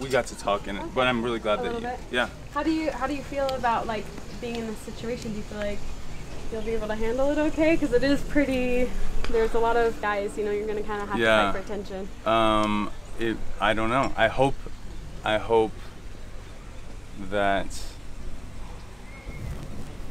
we got to talking, but I'm really glad A that you bit. yeah. How do you how do you feel about like being in this situation? Do you feel like you'll be able to handle it okay? Because it is pretty There's a lot of guys, you know, you're gonna kind of have Yeah. to fight for attention. Um, it. I don't know. I hope. I hope that.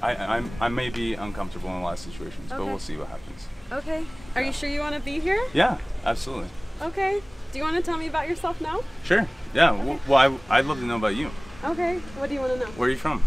I, I'm, I may be uncomfortable in a lot of situations, but we'll see what happens. Okay. Are you sure you want to be here? Yeah, absolutely. Okay. Do you want to tell me about yourself now? Sure. Yeah. w Well, I, I'd love to know about you. Okay. What do you want to know? Where are you from?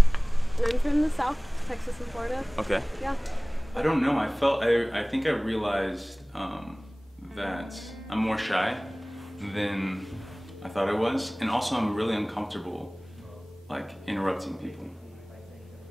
I'm from the South, Texas and Florida. Okay. Yeah. I don't know. I felt. I. I think I realized um, that I'm more shy than I thought I was, and also I'm really uncomfortable, like interrupting people.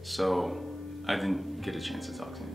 So I didn't get a chance to talk to you.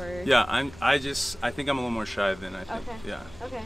Or Yeah, I'm. I just. I think I'm a little more shy than I think. Okay. Yeah. Okay.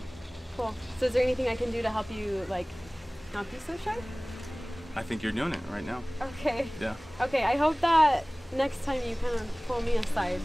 Cool. So is there anything I can do to help you like not be so shy? I think you're doing it right now. Okay. Yeah. Okay. I hope that next time you kind of pull me aside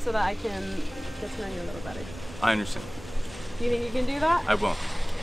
so that I can get to know you a little better. I understand. Do you think you can do that? I will.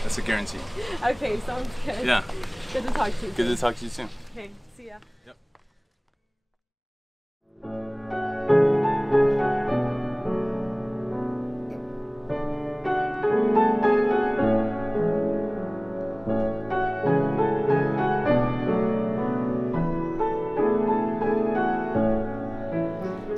That's a guarantee. Okay. Sounds good. Yeah. Good to talk to you. Good to talk to you soon. Okay. See ya.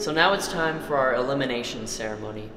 So now it's time for our elimination ceremony.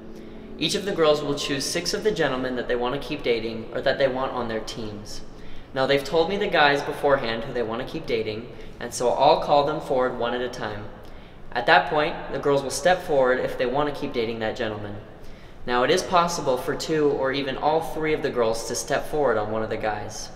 Each of the girls will choose six of the gentlemen that they want to keep dating or that they want on their teams. Now they've told me the guys beforehand who they want to keep dating, and so I'll call them forward one at a time. At that point, the girls will step forward if they want to keep dating that gentleman. Now it is possible for two or even all three of the girls to step forward on one of the guys.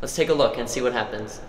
Let's take a look and see what happens.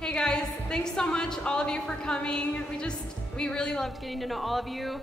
Hey guys, thanks so much all of you for coming. We just, we really loved getting to know all of you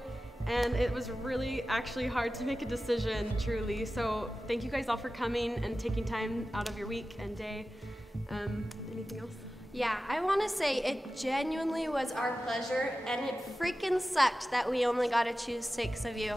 and it was really actually hard to make a decision truly. So thank you guys all for coming and taking time out of your week and day. Um, anything else? Yeah, I want to say it genuinely was our pleasure, and it freaking sucked that we only got to choose six of you.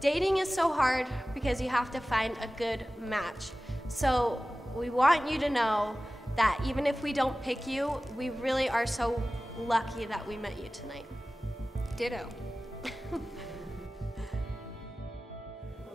Dating is so hard because you have to find a good match. So we want you to know that even if we don't pick you, we really are so lucky that we met you tonight. Ditto.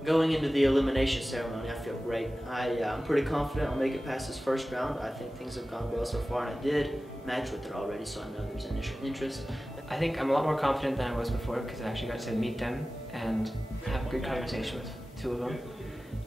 Going into the elimination ceremony, I feel great. I, uh, I'm pretty confident I'll make it past this first round. I think things have gone well so far, and I did match with it already, so I know there's initial interest. I think I'm a lot more confident than I was before because I actually got to meet them and have a good conversation with two of them.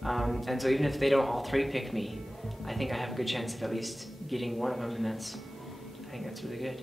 Um, and so even if they don't all three pick me, I think I have a good chance of at least getting one of them, and that's, I think that's really good.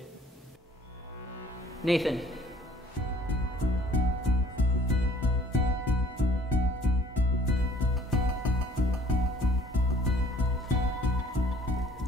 Nathan.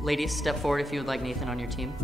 Ladies, step forward if you would like Nathan on your team.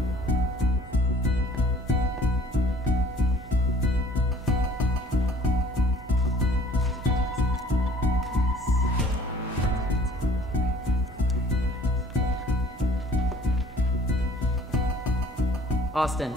Austin.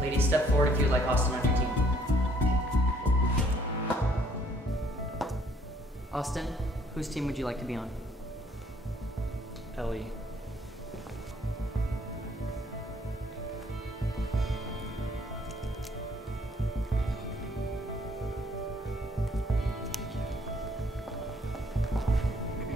Ladies, step forward if you'd like Austin on your team. Austin, whose team would you like to be on? Ellie.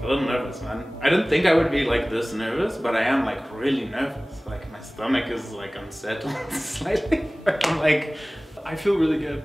A little nervous, man. I didn't think I would be like this nervous, but I am like really nervous. Like my stomach is like unsettled slightly. I'm like, I feel really good.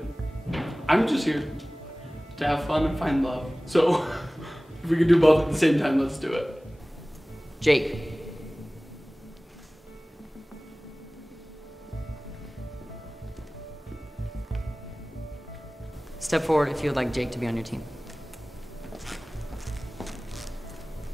I'm just here to have fun and find love. So if we can do both at the same time, let's do it. Jake. Step forward if you would like Jake to be on your team.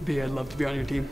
be. I'd love to be on your team.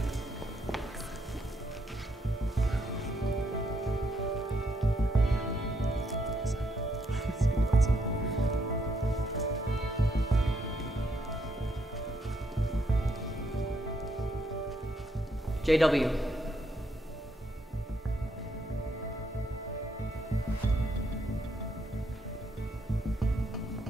JW.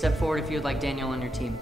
Step forward if you would like Daniel on your team.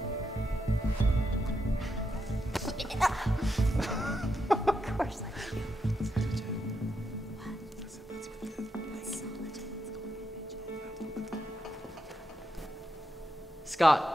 Scott.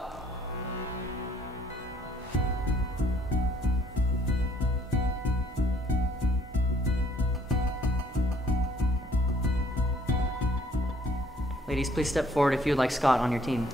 Ladies, please step forward if you would like Scott on your team.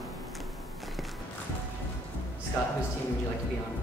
Scott, whose team would you like to be on?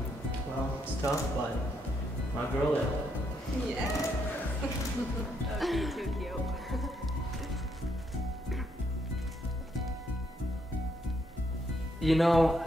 Well, it's tough, but my girl is. Yeah. that would be too cute. You know,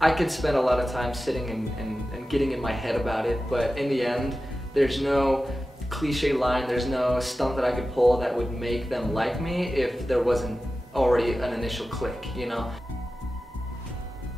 I could spend a lot of time sitting and, and, and getting in my head about it, but in the end, there's no cliche line, there's no stunt that I could pull that would make them like me if there wasn't already an initial click, you know?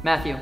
Matthew.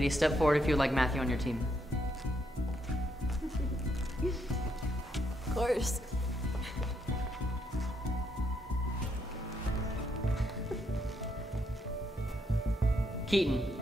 Ladies, step forward if you would like Matthew on your team. Of course. Keaton.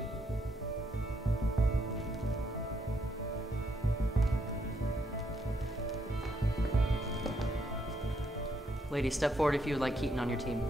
Lady, step forward if you would like Keaton on your team.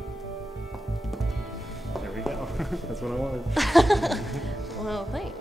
There we go. That's what I wanted. Well, thanks.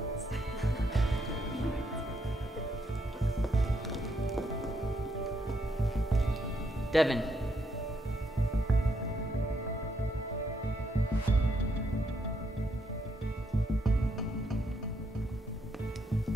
Devin.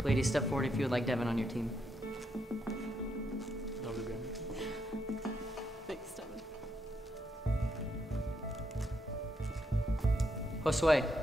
Ladies, step forward if you would like Devin on your team. Thanks, Devin. Josue.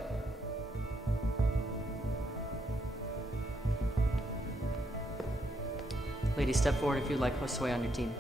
Step forward if you'd like Josue on your team.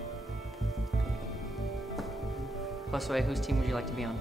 Josue, whose team would you like to be on?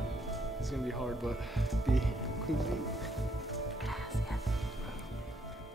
It's gonna be hard, but B. Queen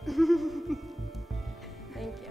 Thank you.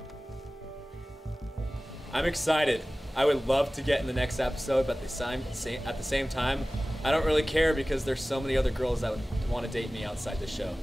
I'm excited. I would love to get in the next episode, but at the same, same at the same time, I don't really care because there's so many other girls that would want to date me outside the show.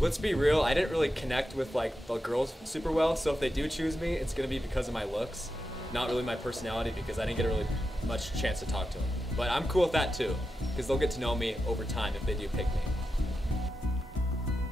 Let's be real, I didn't really connect with like the girls super well, so if they do choose me, it's gonna be because of my looks, not really my personality because I didn't get a really much chance to talk to them. But I'm cool with that too, because they'll get to know me over time if they do pick me.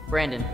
Brandon.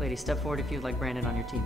Ladies, step forward if you'd like Brandon on your team.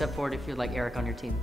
Step forward if you'd like Eric on your team.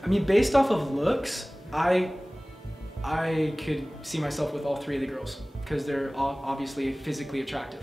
I mean, based off of looks, I I could see myself with all three of the girls because they're all obviously physically attractive.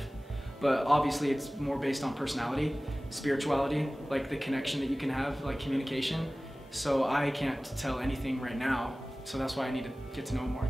But obviously, it's more based on personality, spirituality, like the connection that you can have, like communication. So I can't tell anything right now. So that's why I need to get to know him more.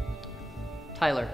Tyler.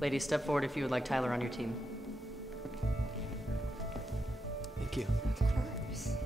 Ladies, step forward if you would like Tyler on your team. Thank you. Of course.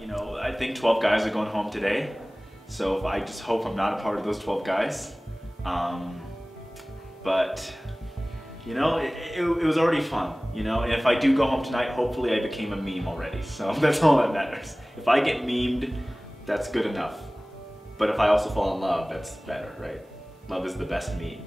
you know, I think 12 guys are going home today. So I just hope I'm not a part of those 12 guys. Um, but, you know, it, it, it was already fun, you know? And if I do go home tonight, hopefully I became a meme already. So that's all that matters. If I get memed, that's good enough. But if I also fall in love, that's better, right? Love is the best meme.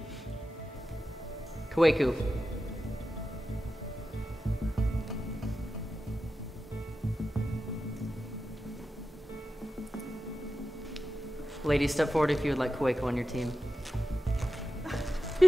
Kwaku. Ladies, step forward if you would like Kwaku on your team.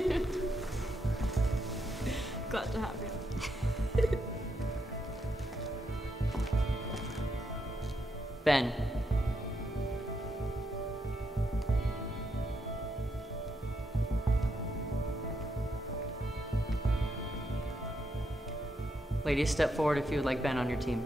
Glad to have you. Ben. Ladies, step forward if you would like Ben on your team.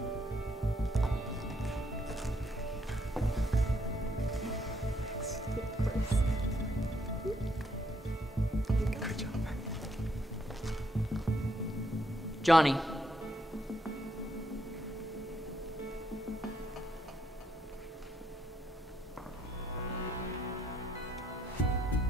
Johnny.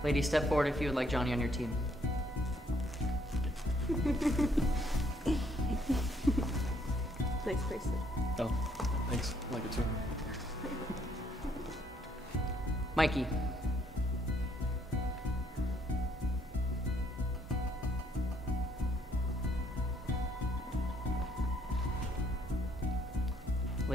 Ladies, step forward if you would like Johnny on your team. nice person. Oh, thanks. I like it too. Mikey.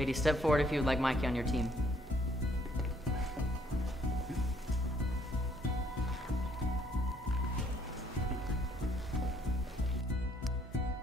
Ladies, step forward if you would like Mikey on your team.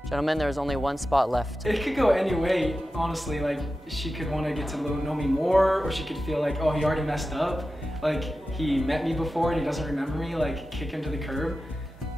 Gentlemen, there is only one spot left. It could go any way, honestly. Like, she could want to get to know me more, or she could feel like, oh, he already messed up. Like, he met me before and he doesn't remember me, like, kick him to the curb.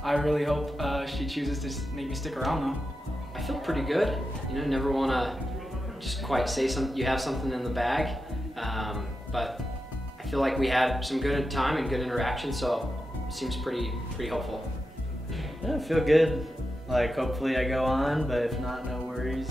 I really hope uh, she chooses to s- make me stick around, though. I feel pretty good. You know, never want to just quite say some. You have something in the bag, um, but I feel like we had some good time and good interaction, so it seems pretty pretty hopeful. Yeah, I feel good. Like, hopefully I go on, but if not, no worries.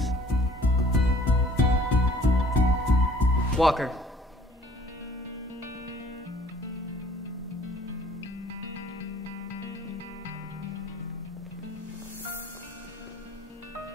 Walker.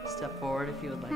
Step forward if you would like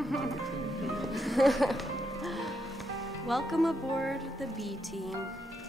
Welcome aboard the B team.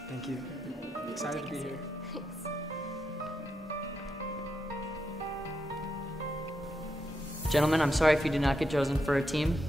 Thank you. Excited to be here. Thanks. Gentlemen, I'm sorry if you did not get chosen for a team.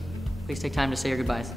Please take time to say your goodbyes.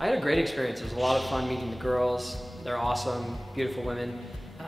I had a great experience. It was a lot of fun meeting the girls. They're awesome, beautiful women.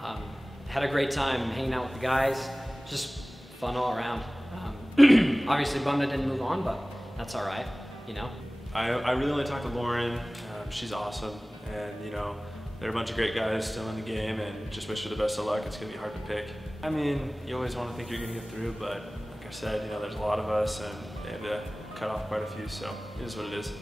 Um, had a great time hanging out with the guys. Just fun all around. Um, obviously bummed I didn't move on, but that's all right, you know. I, I really only talked to Lauren. Um, she's awesome, and you know, there are a bunch of great guys still in the game, and just wish her the best of luck. It's gonna be hard to pick. I mean, you always want to think you're gonna get through, but like I said, you know, there's a lot of us, and they had to cut off quite a few, so it is what it is.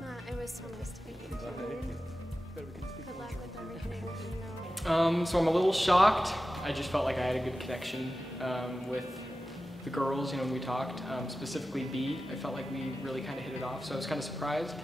Matt, it was so nice to meet you. Good luck with everything. Um, so I'm a little shocked. I just felt like I had a good connection um, with the girls, you know, when we talked, um, specifically B. I felt like we really kind of hit it off, so I was kind of surprised.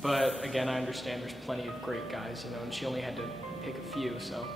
But again, I understand there's plenty of great guys, you know, and she only had to pick a few, so,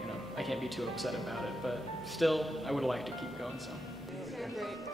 you know, I can't be too upset about it. But still, I would like to keep going, so.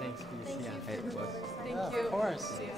Thanks, yeah. Thank you. of course. Yeah.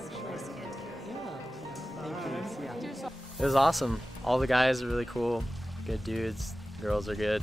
Thank you. It was awesome. All the guys are really cool, good dudes. Girls are good.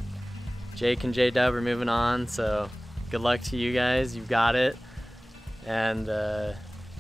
Jake and J Dub are moving on, so good luck to you guys. You've got it. And uh,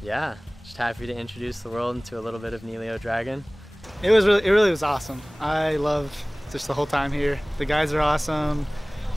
yeah, just happy to introduce the world into a little bit of Nelio Dragon. It was really, it really was awesome. I loved just the whole time here. The guys are awesome.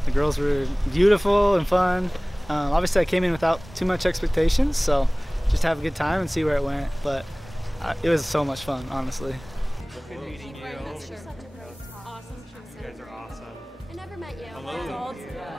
The girls were beautiful and fun. Um, obviously, I came in without too much expectations, so just have a good time and see where it went. But uh, it was so much fun, honestly.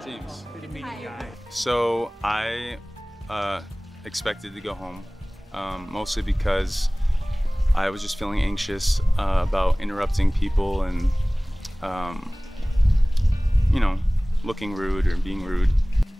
James. So I uh, expected to go home, um, mostly because I was just feeling anxious uh, about interrupting people and, um, you know, looking rude or being rude.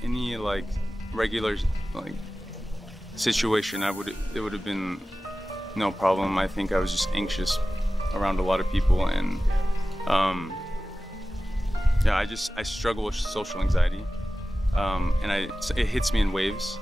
Any like regular like situation, I would it would have been no problem. I think I was just anxious around a lot of people, and um, yeah, I just I struggle with social anxiety, um, and I it hits me in waves.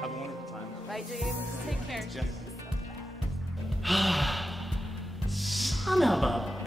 Have a wonderful time. Bye, James. Take care. Son of a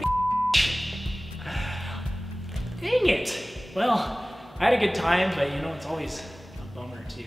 Dang it! Well, I had a good time, but you know, it's always a bummer to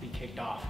be kicked off.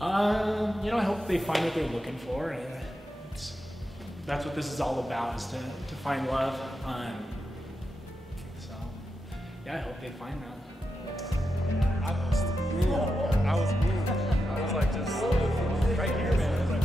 Um, you know, I hope they find what they're looking for, and that's what this is all about, is to, to find love. Um, yeah, I hope they find that. I was, I was, I was like just right here, man. I was like,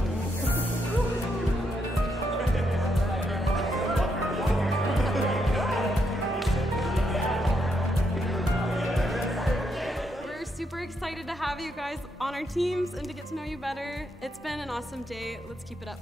We're super excited to have you guys on our teams and to get to know you better. It's been an awesome day. Let's keep it up.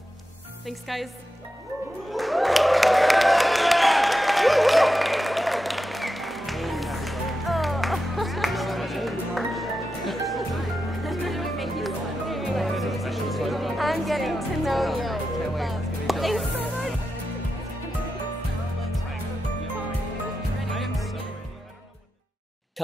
Thanks, guys.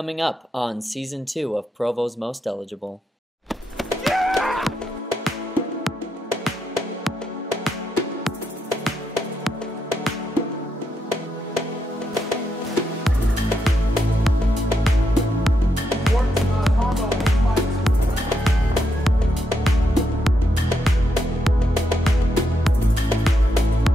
Coming up on season two of Provo's Most Eligible.